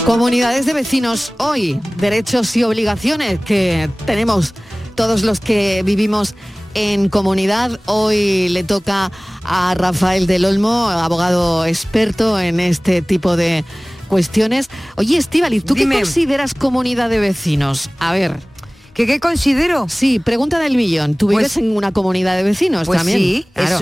Comunidades de vecinos, hoy, derechos y obligaciones que tenemos todos los que vivimos en comunidad. Hoy le toca a Rafael del Olmo, abogado experto en este tipo de cuestiones. Oye, Estivaliz, ¿tú qué consideras comunidad de vecinos? A ver. ¿Qué, ¿Qué considero? Sí, pregunta del millón. ¿Tú vives en una comunidad de vecinos pues también? sí, Claro, es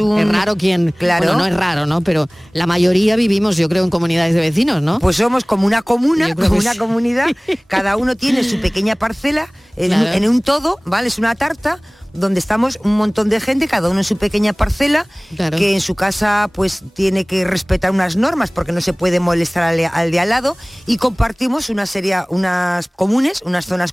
un- raro quien... Claro. Bueno, no es raro, ¿no? Pero la mayoría vivimos, yo creo, en comunidades de vecinos, ¿no? Pues somos como una comuna, como que una sí. comunidad, cada uno tiene su pequeña parcela en, Claro. en un todo, ¿vale? Es una tarta donde estamos un montón de gente, cada uno en su pequeña parcela, que en su casa pues tiene que respetar unas normas porque no se puede molestar al, al de al lado y compartimos una serie, unas comunes, unas zonas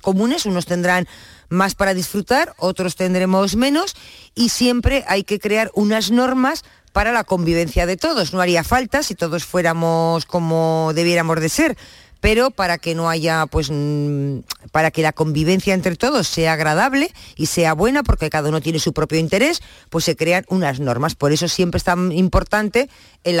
comunes, unos tendrán más para disfrutar, otros tendremos menos y siempre hay que crear unas normas para la convivencia de todos. No haría falta si todos fuéramos como debiéramos de ser, pero para que no haya, pues, mm, para que la convivencia entre todos sea agradable y sea buena, porque cada uno tiene su propio interés, pues se crean unas normas. Por eso siempre es tan importante el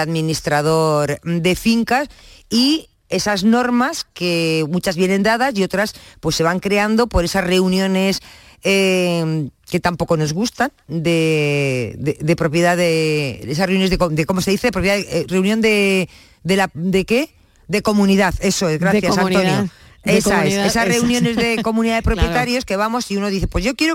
administrador de fincas y esas normas que muchas vienen dadas y otras pues se van creando por esas reuniones eh, que tampoco nos gustan de, propiedad de esas reuniones de cómo se dice propiedad eh, reunión de de la de qué de comunidad eso es gracias Antonio esa es, esas esa. reuniones de comunidad de Claro. propietarios que vamos y uno dice, pues yo quiero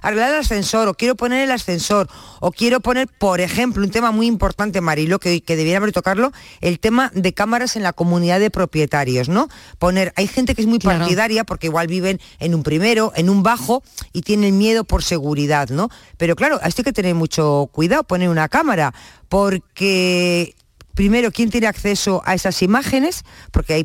arreglar el ascensor, o quiero poner el ascensor, o quiero poner, por ejemplo, un tema muy importante, Marilo, que, que debiéramos tocarlo, el tema de cámaras en la comunidad de propietarios, ¿no? Poner, hay gente que es muy partidaria porque igual viven en un primero, en un bajo, y tienen miedo por seguridad, ¿no? Pero claro, esto hay que tener mucho cuidado, poner una cámara, porque primero, ¿quién tiene acceso a esas imágenes? Porque ahí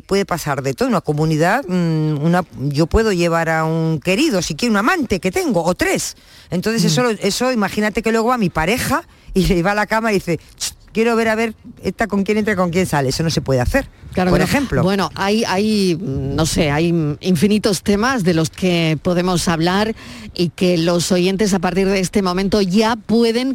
puede pasar de todo. Una comunidad, mm, una, yo puedo llevar a un querido, si quiero un amante que tengo, o tres. Entonces Mm. eso, lo- eso, imagínate que luego va mi pareja y le va a la cama y dice, "Ch, quiero ver a ver esta con quién entra y con quién sale. Eso no se puede hacer. Claro por ejemplo. Bueno, hay, hay, mm, no sé, hay mm, infinitos temas de los que podemos hablar y que los oyentes a partir de este momento ya pueden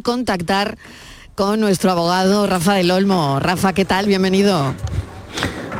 contactar con nuestro abogado Rafa del Olmo. Rafa, ¿qué tal? Bienvenido.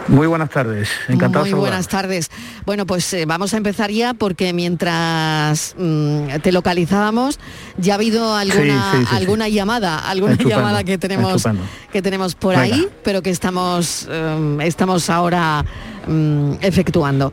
Muy buenas tardes, encantado Muy buenas tardes. Bueno, pues eh, vamos a empezar ya porque mientras mm, te localizábamos ya ha habido alguna, Sí, sí, sí, sí. alguna llamada, alguna Estupendo, llamada que tenemos estupendo. que tenemos por Venga. ahí, pero que estamos, eh, estamos ahora mm, efectuando.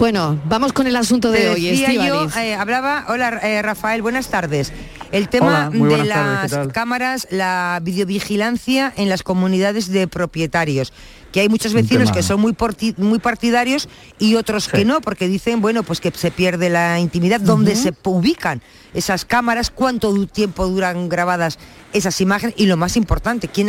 Bueno, vamos con el asunto de Te hoy, decía yo, eh, hablaba, hola eh, Rafael, buenas tardes. El tema Hola, de buenas tardes, ¿qué las cámaras, la videovigilancia en las comunidades de propietarios, que hay muchos vecinos que son muy, porti- muy partidarios y otros que no, porque dicen, bueno, pues que se pierde la intimidad, dónde se ubican esas cámaras, cuánto tiempo duran grabadas esas imágenes y lo más importante, quién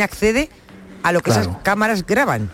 accede a lo que esas cámaras graban.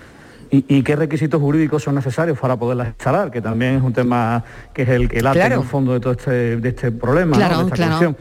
¿Y, y qué requisitos jurídicos son necesarios para poderlas instalar? Que también es un tema que es el que late Claro. en el fondo de todo este, de este problema, ¿no? Claro, de esta claro. cuestión.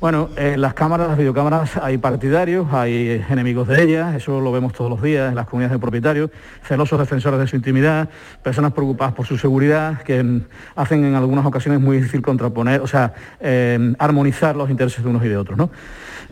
Bueno, eh, las cámaras, las videocámaras, hay partidarios, hay enemigos de ellas, eso lo vemos todos los días en las comunidades de propietarios, celosos defensores de su intimidad, personas preocupadas por su seguridad, que hacen en algunas ocasiones muy difícil contraponer, o sea, eh, armonizar los intereses de unos y de otros. ¿no?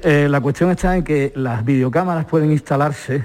Eh, la cuestión está en que las videocámaras pueden instalarse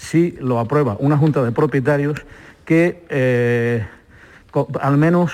si lo aprueba una junta de propietarios que eh, al menos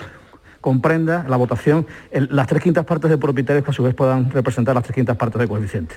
comprenda la votación el- las tres quintas partes de propietarios que a su vez puedan representar las tres quintas partes de coeficiente.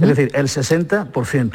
Es decir, el 60%.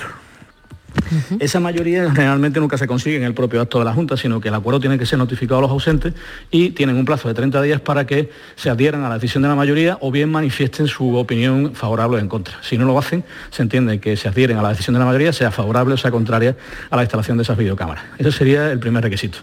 Esa mayoría generalmente nunca se consigue en el propio acto de la Junta, sino que el acuerdo tiene que ser notificado a los ausentes y tienen un plazo de 30 días para que se adhieran a la decisión de la mayoría o bien manifiesten su opinión favorable o en contra. Si no lo hacen, se entiende que se adhieren a la decisión de la mayoría, sea favorable o sea contraria a la instalación de esas videocámaras. Ese sería el primer requisito.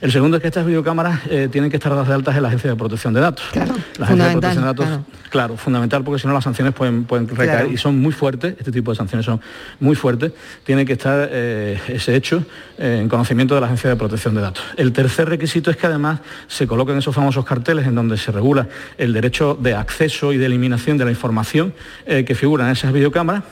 El segundo es que estas videocámaras eh, tienen que estar dadas de altas en la Agencia de Protección de Datos. la Agencia de Protección de Datos, claro. claro, fundamental porque si no las sanciones pueden, pueden recaer Claro. y son muy fuertes, este tipo de sanciones son muy fuertes, tiene que estar eh, ese hecho eh, en conocimiento de la Agencia de Protección de Datos. El tercer requisito es que además se coloquen esos famosos carteles en donde se regula el derecho de acceso y de eliminación de la información eh, que figura en esas videocámaras.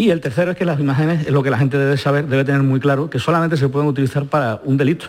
Y el tercero es que las imágenes, es lo que la gente debe saber, debe tener muy claro, que solamente se pueden utilizar para un delito.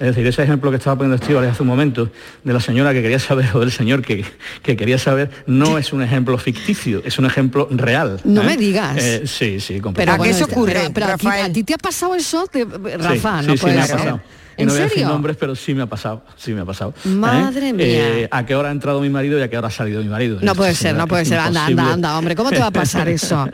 Es decir, ese ejemplo que estaba poniendo Estíbaliz hace un momento, de la señora que quería saber, o del señor que, que quería saber, no es un ejemplo ficticio, es un ejemplo real. No ¿eh? me digas. Eh, sí, sí, Pero completamente. bueno, eso ocurre, pero- pero a ti-? ¿A ti te ha pasado eso, de- Rafa? Sí, no sí, sí, puede me ha pasado. ¿En no voy a decir serio? nombres, pero sí me ha pasado, sí me ha pasado. ¿eh? Madre mía. Eh, ¿A qué hora ha entrado mi marido y a qué hora ha salido mi marido? No puede ser, no puede ser. Anda, anda, anda, hombre, ¿cómo te va a pasar eso?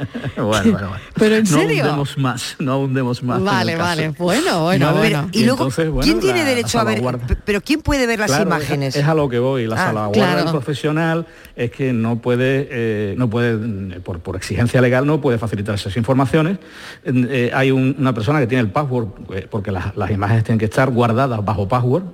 bueno, bueno, bueno. ¿Pero en no serio? ahondemos más, no ahondemos más. Vale, vale. Bueno, bueno, ¿Vale? bueno. Y luego, entonces, bueno, ¿quién tiene la- derecho la a ver? Pero ¿quién puede ver las Claro, imágenes? Es, es a lo que voy. La Ah, salvaguarda claro. profesional es que no puede, eh, no puede mm, por, exigencia legal, no puede facilitar esas informaciones. Eh, hay un- una persona que tiene el password, eh, porque las, imágenes tienen que estar guardadas bajo password.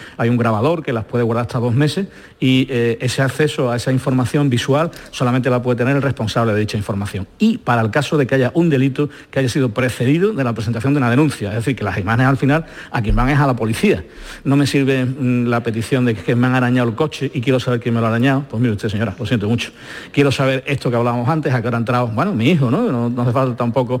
Hay un grabador que las puede guardar hasta dos meses y ese acceso a esa información visual solamente la puede tener el responsable de dicha información. Y para el caso de que haya un delito que haya sido precedido de la presentación de una denuncia, es decir, que las imágenes al final a quien van es a la policía. No me sirve mm, la petición de que me han arañado el coche y quiero saber quién me lo ha arañado. Pues mire usted, señora, lo siento mucho. Quiero saber esto que hablábamos antes, a qué hora ha entrado, bueno, mi hijo, ¿no? No, hace falta tampoco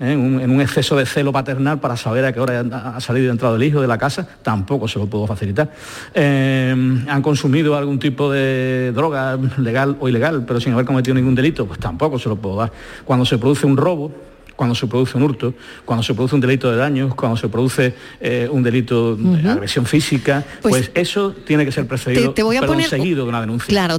¿eh? en, un, exceso de celo paternal para saber a qué hora ha ha salido y entrado el hijo de la casa, tampoco se lo puedo facilitar. Eh, han consumido algún tipo de droga legal o ilegal, pero sin haber cometido ningún delito, pues tampoco se lo puedo dar. Cuando se produce un robo, cuando se produce un hurto, cuando se produce un delito de daños, cuando se produce eh, un delito de agresión física, Pues, pues, eso tiene que ser precedido, Te, te voy a perdón, poner seguido de una denuncia. Claro,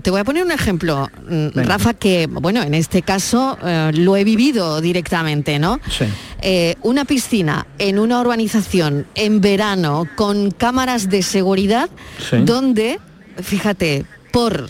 te voy a poner un ejemplo, mm, Venga. Rafa, que bueno, en este caso eh, lo he vivido directamente, ¿no? Sí. Eh, una piscina en una urbanización en verano con cámaras de seguridad Sí. donde, fíjate, por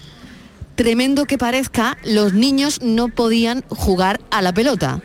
tremendo que parezca, los niños no podían jugar a la pelota.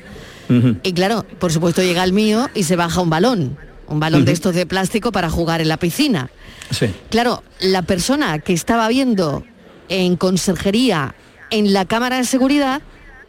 Y claro, por supuesto llega el mío y se baja un balón, un balón de estos de plástico para jugar en la piscina. Sí. Claro, la persona que estaba viendo en conserjería en la cámara de seguridad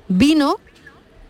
vino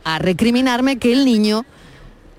a recriminarme que el niño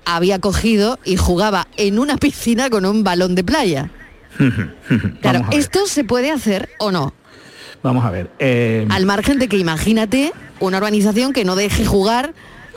había cogido y jugaba en una piscina con un balón de playa. Claro. ¿esto se puede hacer o no? Vamos a ver. eh, Al margen de que imagínate una organización que no deje jugar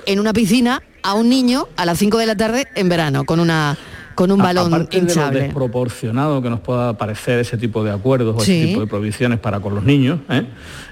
en una piscina a un niño a las 5 de la tarde en verano con una con un balón aparte de lo hinchable. desproporcionado que nos pueda parecer ese tipo de acuerdos o Sí. ese tipo de prohibiciones para con los niños, ¿eh?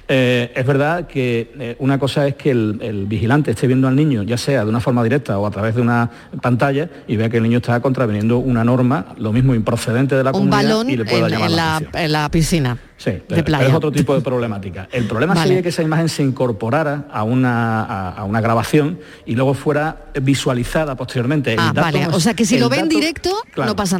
Eh, es verdad que eh, una cosa es que el, el vigilante esté viendo al niño, ya sea de una forma directa o a través de una pantalla, y vea que el niño está contraveniendo una norma, lo mismo improcedente de la un comunidad balón y le pueda en, llamar en la, la, en la piscina. Sí, de pero, playa. pero es otro tipo de problemática. El problema Vale. sería que esa imagen se incorporara a una, a, a una grabación y luego fuera visualizada posteriormente. El Ah, dato vale. O sea que si lo ven directo, Claro. no pasa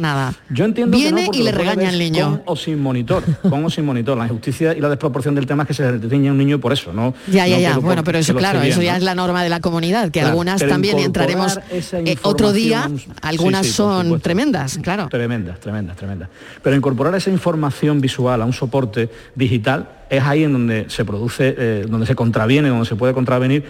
nada. Yo entiendo que no, y le regaña al niño. Con o sin monitor, con o sin monitor. La injusticia y la desproporción del tema es que se tiñe a un niño por eso, ¿no? Ya, ya, no ya. por- Bueno, pero eso, claro, eso ya es la norma de la comunidad, que Claro, algunas también entraremos eh, otro día, algunas Sí, sí, por son supuesto. tremendas, claro. Tremendas, tremendas, tremendas. Pero incorporar esa información visual a un soporte digital es ahí en donde se produce, eh, donde se contraviene, donde se puede contravenir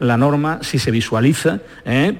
la norma si se visualiza ¿eh?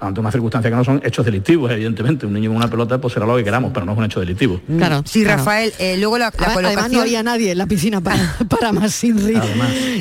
Ante una circunstancia que no son hechos delictivos, evidentemente. Un niño con una pelota pues será lo que queramos, pero no es un hecho delictivo. Claro. Sí, claro. Rafael, eh, luego la, la Además, además colocación... no había nadie en la piscina para, para más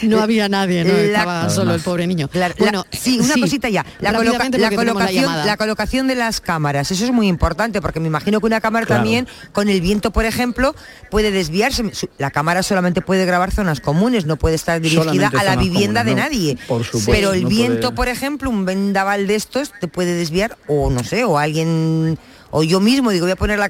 No había nadie, no La- estaba solo el pobre niño. La- bueno, sí, una sí, cosita ya. La, coloca- colocación, la colocación de las cámaras, eso es muy importante porque me imagino que una cámara Claro. también, con el viento, por ejemplo, puede desviarse. La cámara solamente puede grabar zonas comunes, no puede estar dirigida Solamente a la vivienda comunes, de no, nadie. por supuesto, Pero el no viento, puede- por ejemplo, un vendaval de estos te puede desviar o no sé, o alguien o yo mismo digo voy a poner la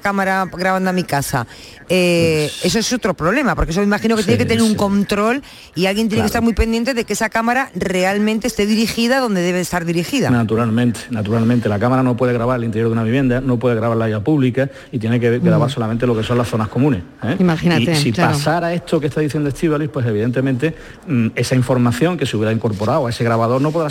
cámara grabando a mi casa Eh, eso es otro problema porque eso me imagino que tiene que tener un control y alguien tiene que estar muy pendiente de que esa cámara realmente esté dirigida donde debe estar dirigida Naturalmente, naturalmente. La cámara no puede grabar el interior de una vivienda, no puede grabar la vía pública y tiene que grabar Mm. solamente lo que son las zonas comunes. ¿eh? Imagínate, Y si claro. pasara esto que está diciendo Estivalis, pues evidentemente mm, esa información que se hubiera incorporado a ese grabador no podrá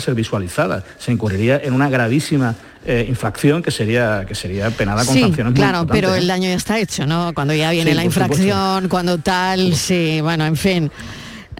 ser visualizada. Se incurriría en una gravísima eh, infracción que sería que sería penada con Sí, sanciones claro, pero el daño ya está hecho, ¿no? Cuando ya viene Sí, la supuesto. infracción, cuando tal, sí, bueno, en fin.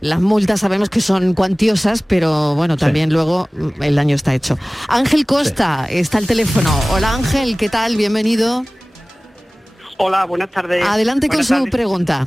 Las multas sabemos que son cuantiosas, pero bueno, también luego mm, el daño está hecho. Ángel Costa, está el teléfono. Hola Ángel, ¿qué tal? Bienvenido. Hola, buenas tardes. Adelante con su pregunta.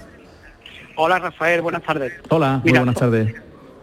Hola, Rafael, buenas tardes. Hola, muy buenas tardes.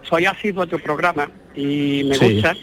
Soy asiduo a tu programa y me Sí. gusta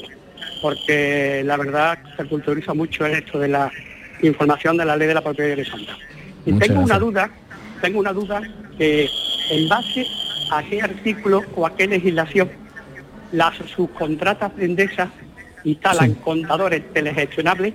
porque la verdad se culturiza mucho en esto de la información de la ley de la propiedad horizontal. Y Muchas tengo una duda, tengo una duda que en base a qué artículo o a qué legislación las subcontratas de Endesa instalan contadores telegestionables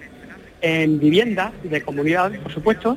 en viviendas de comunidades, por supuesto,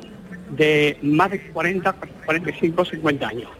de más de 40, 45, 50 años.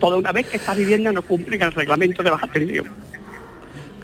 Toda una vez que estas viviendas no cumplen el reglamento de baja tensión.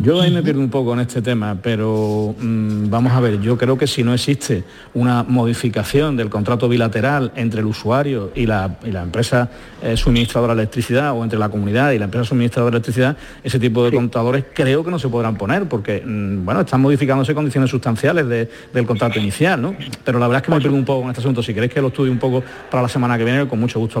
Yo ahí me pierdo un poco en este tema, pero mm, vamos a ver, yo creo que si no existe una modificación del contrato bilateral entre el usuario y la, y la empresa eh, suministradora de electricidad o entre la comunidad y la empresa suministradora de electricidad, ese tipo de contadores creo que no se podrán poner porque, mm, bueno, están modificándose condiciones sustanciales de- del contrato inicial, ¿no? Pero la verdad es que me pierdo un poco en este asunto. Si queréis que lo estudie un poco para la semana que viene, con mucho gusto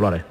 lo haré.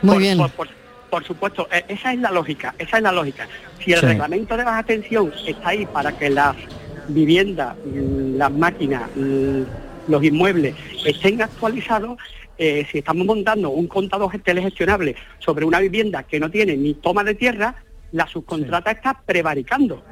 Muy por, bien. Por, por- por supuesto, e- esa es la lógica, esa es la lógica. Si el Sí. reglamento de baja tensión está ahí para que las viviendas, mm, las máquinas, mm, los inmuebles estén actualizados, eh, si estamos montando un contador telegestionable sobre una vivienda que no tiene ni toma de tierra, la subcontrata está prevaricando.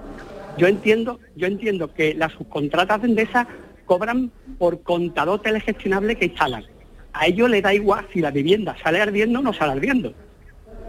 Yo entiendo, yo entiendo que las subcontratas de Endesa cobran por contador telegestionable que instalan. A ellos les da igual si la vivienda sale ardiendo o no sale ardiendo.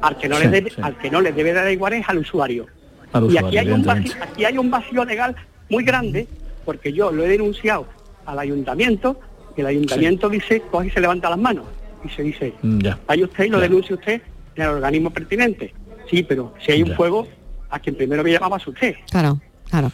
Al que no, Sí, les debe, sí. al que no les debe dar igual es al usuario. Al y usuario, aquí hay, un vacío, evidentemente. aquí hay un vacío legal muy grande, porque yo lo he denunciado al ayuntamiento, y el ayuntamiento dice, coge y se levanta las manos, y se dice, Mm, Ya. vaya usted y lo denuncie usted en el organismo pertinente. Sí, pero si hay un Ya. fuego, a quien primero me llamaba es usted. Claro, claro.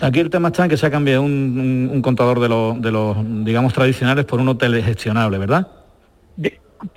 Aquí el tema está en que se ha cambiado un, un- un contador de los, de los, digamos, tradicionales por uno telegestionable, ¿verdad?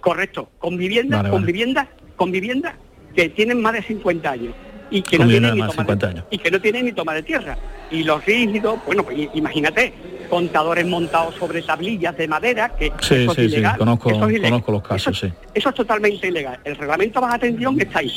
Correcto, con viviendas, Vale, con vale. viviendas, con viviendas que tienen más de 50 años y que no tienen ni de más de toma de, 50 años. y que no tienen ni toma de tierra. Y los rígidos, bueno, pues imagínate, contadores montados sobre tablillas de madera, que Sí, eso sí, es sí, ilegal. conozco, eso es ilegal. conozco los casos, sí. Eso es totalmente ilegal. El reglamento baja tensión está ahí.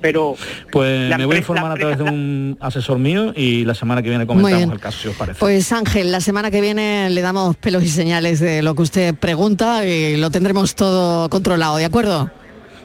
Pero Pues me voy a informar a través de un asesor mío y la semana que viene comentamos el caso, si os parece. Pues Ángel, la semana que viene le damos pelos y señales de lo que usted pregunta y lo tendremos todo controlado, ¿de acuerdo?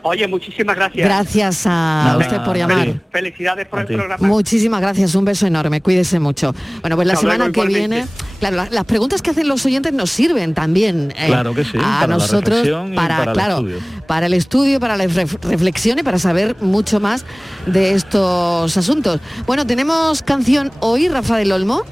Oye, muchísimas gracias. Gracias a usted por llamar. Fel- Felicidades por el programa. Muchísimas gracias, un beso enorme, cuídese mucho. Bueno, pues la Hasta semana luego, que igualmente. viene, claro, la- las preguntas que hacen los oyentes nos sirven también eh, Claro que sí, a para nosotros para, para el claro, estudio. para el estudio, para la ref- reflexión y para saber mucho más de estos asuntos. Bueno, tenemos canción hoy, Rafa del Olmo.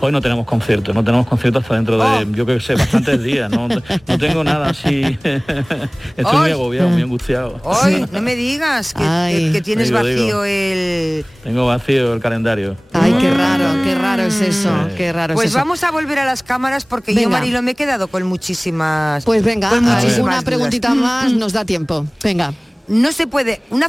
Hoy no tenemos concierto, no tenemos concierto hasta dentro de, yo creo que sé, bastantes días. No, no tengo nada así. Estoy muy agobiado, muy angustiado. Hoy, no me digas que, que- que tienes Digo, vacío digo. el... Tengo vacío el calendario. Ay, qué raro, qué raro es eso, qué raro Pues es eso. vamos a volver a las cámaras porque yo. Marilo, me he quedado con muchísimas... Pues venga, con muchísimas una dudas. preguntita más, nos da tiempo. Venga. No se puede... Una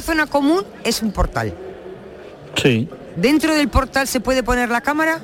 zona común es un portal. Sí, ¿Dentro del portal se puede poner la cámara?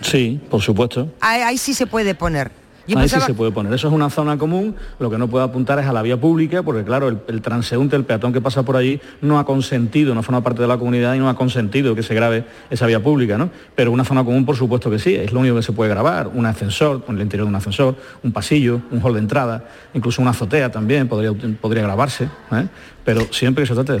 Sí, por supuesto. Ahí, ahí sí se puede poner. Yo Ahí pensaba- sí se puede poner. Eso es una zona común. Lo que no puede apuntar es a la vía pública, porque claro, el, el transeúnte, el peatón que pasa por allí, no ha consentido, no forma parte de la comunidad y no ha consentido que se grabe esa vía pública, ¿no? Pero una zona común, por supuesto que sí, es lo único que se puede grabar. Un ascensor, en el interior de un ascensor, un pasillo, un hall de entrada, incluso una azotea también podría, podría grabarse, ¿eh? Pero siempre que se trate de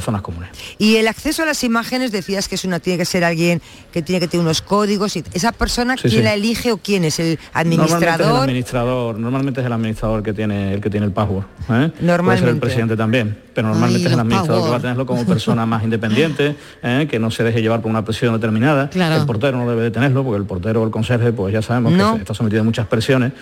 zonas comunes. Y el acceso a las imágenes decías que es una tiene que ser alguien que tiene que tener unos códigos y esa persona Sí, quién sí. la elige o quién es el Normalmente es el administrador. administrador, normalmente es el administrador que tiene el que tiene el password. ¿eh? Puede ser el presidente también, pero normalmente Ay, es el administrador que va a tenerlo como persona más independiente, ¿eh? que no se deje llevar por una presión determinada. Claro. El portero no debe de tenerlo, porque el portero o el conserje, pues ya sabemos No. que está sometido a muchas presiones.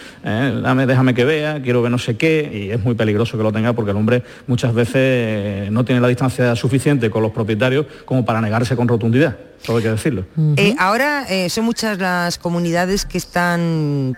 ¿eh? Dame, déjame que vea, quiero ver no sé qué, y es muy peligroso que lo tenga porque el hombre muchas veces eh, no tiene la distancia suficiente con los propietarios como para negarse con rotundidad. Todo hay que decirlo. Eh, ahora eh, son muchas las comunidades que están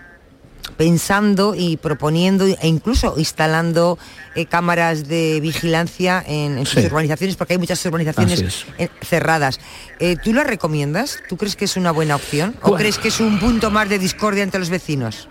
pensando y proponiendo e incluso instalando eh, cámaras de vigilancia en, en sus Sí. urbanizaciones porque hay muchas urbanizaciones cerradas. Eh, ¿Tú las recomiendas? ¿Tú crees que es una buena opción? ¿O Bueno. crees que es un punto más de discordia entre los vecinos?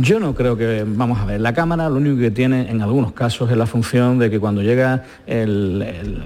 Yo no creo que, vamos a ver, la cámara lo único que tiene en algunos casos es la función de que cuando llega el,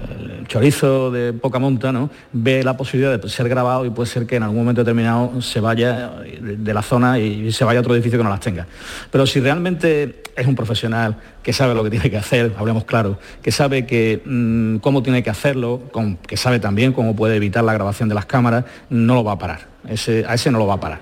chorizo de poca monta, ¿no? ve la posibilidad de ser grabado y puede ser que en algún momento determinado se vaya de la zona y se vaya a otro edificio que no las tenga. Pero si realmente es un profesional que sabe lo que tiene que hacer, hablemos claro, que sabe que, mm, cómo tiene que hacerlo, con- que sabe también cómo puede evitar la grabación de las cámaras, no lo va a parar. Ese, a ese no lo va a parar.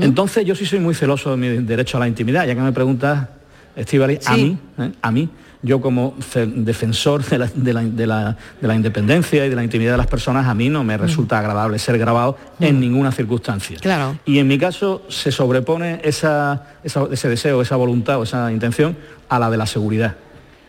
Entonces yo sí soy muy celoso de mi derecho a la intimidad, ya que me preguntas, Estivali, a mí, ¿eh? a mí, yo como defensor de la, de la- de la- de la independencia y de la intimidad de las personas, a mí no me resulta agradable ser grabado en ninguna circunstancia. Claro. Y en mi caso se sobrepone esa, esa- ese deseo, esa voluntad o esa intención a la de la seguridad.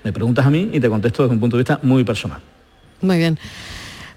Me preguntas a mí y te contesto desde un punto de vista muy personal. Muy bien.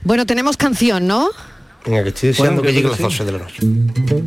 Bueno, tenemos canción, ¿no? Venga, que estoy deseando Bueno, que lleguen las que 12 de la noche.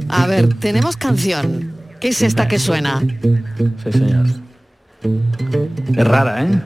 A ver, tenemos canción. ¿Qué es esta que suena? Sí, señor. Es rara, ¿eh?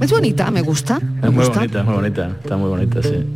Es bonita, me gusta. Me Es muy gusta. bonita, es muy bonita. Está muy bonita, sí.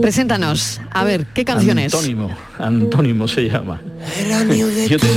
Preséntanos. A ver, ¿qué canción es? Antónimo, Antónimo se llama. Geranio de Yo te-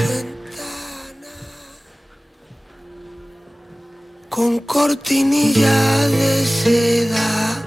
con cortinilla de seda,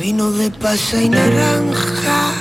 vino de pasa y naranja,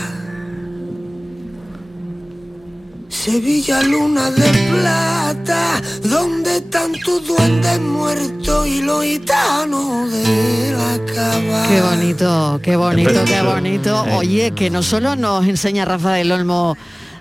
Sevilla luna de plata, donde tanto duende muerto y lo gitano de la cava. Qué bonito, qué bonito, qué bonito. Eh. Oye, que no solo nos enseña Rafa del Olmo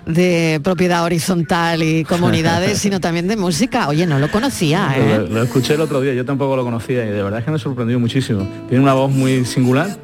de propiedad horizontal y comunidades, sino también de música. Oye, no lo conocía, Lo, ¿eh? lo escuché el otro día, yo tampoco lo conocía y de verdad es que me sorprendió muchísimo. Tiene una voz muy singular,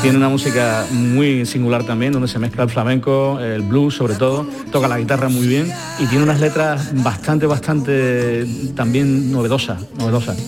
tiene una música muy singular también, donde se mezcla el flamenco, el blues sobre todo, toca la guitarra muy bien y tiene unas letras bastante, bastante también novedosas, novedosas.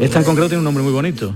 Esta en concreto tiene un nombre muy bonito.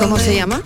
¿Cómo se llama?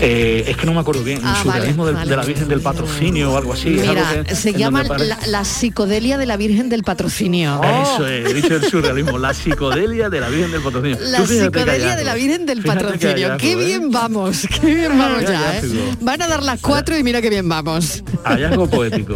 Eh, es que no me acuerdo bien, Ah, el surrealismo vale, del- vale. de la Virgen del Patrocinio o algo así. es Mira, algo que- se llama la, psicodelia de la Virgen del Patrocinio. Eso es, he dicho el surrealismo, la psicodelia de la Virgen del Patrocinio. La psicodelia de la Virgen del Fíjate Patrocinio. Qué ¿eh? bien vamos, qué bien vamos ya, ¿eh? Van a dar las cuatro y mira qué bien vamos. Hay algo poético.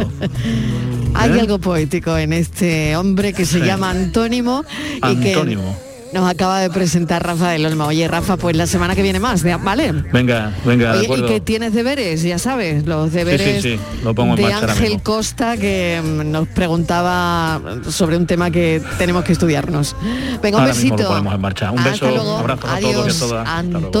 Hay ¿Eh? algo poético en este hombre que se Sí. llama Antónimo y que Antónimo. Nos acaba de presentar Rafa del Olmo. Oye, Rafa, pues la semana que viene más, ¿de- ¿vale? Venga, venga, de Oye, y que tienes deberes, ya sabes, los deberes sí, lo pongo en de Ángel mismo. Costa que mm, nos preguntaba sobre un tema que tenemos que estudiarnos. Venga, un Ahora mismo besito. lo ponemos en marcha. Un Hasta beso, luego. un abrazo a Adiós, todos y a todas. Hasta luego.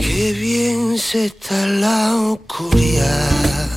Qué bien se está la oscuridad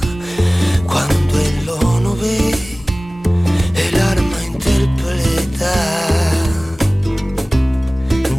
cuando el no ve el arma interpreta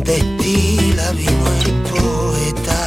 destila vino el poeta.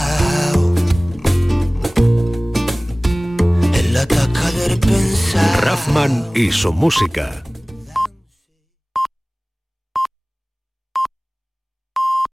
En la taca del pensar. Raffman y su música.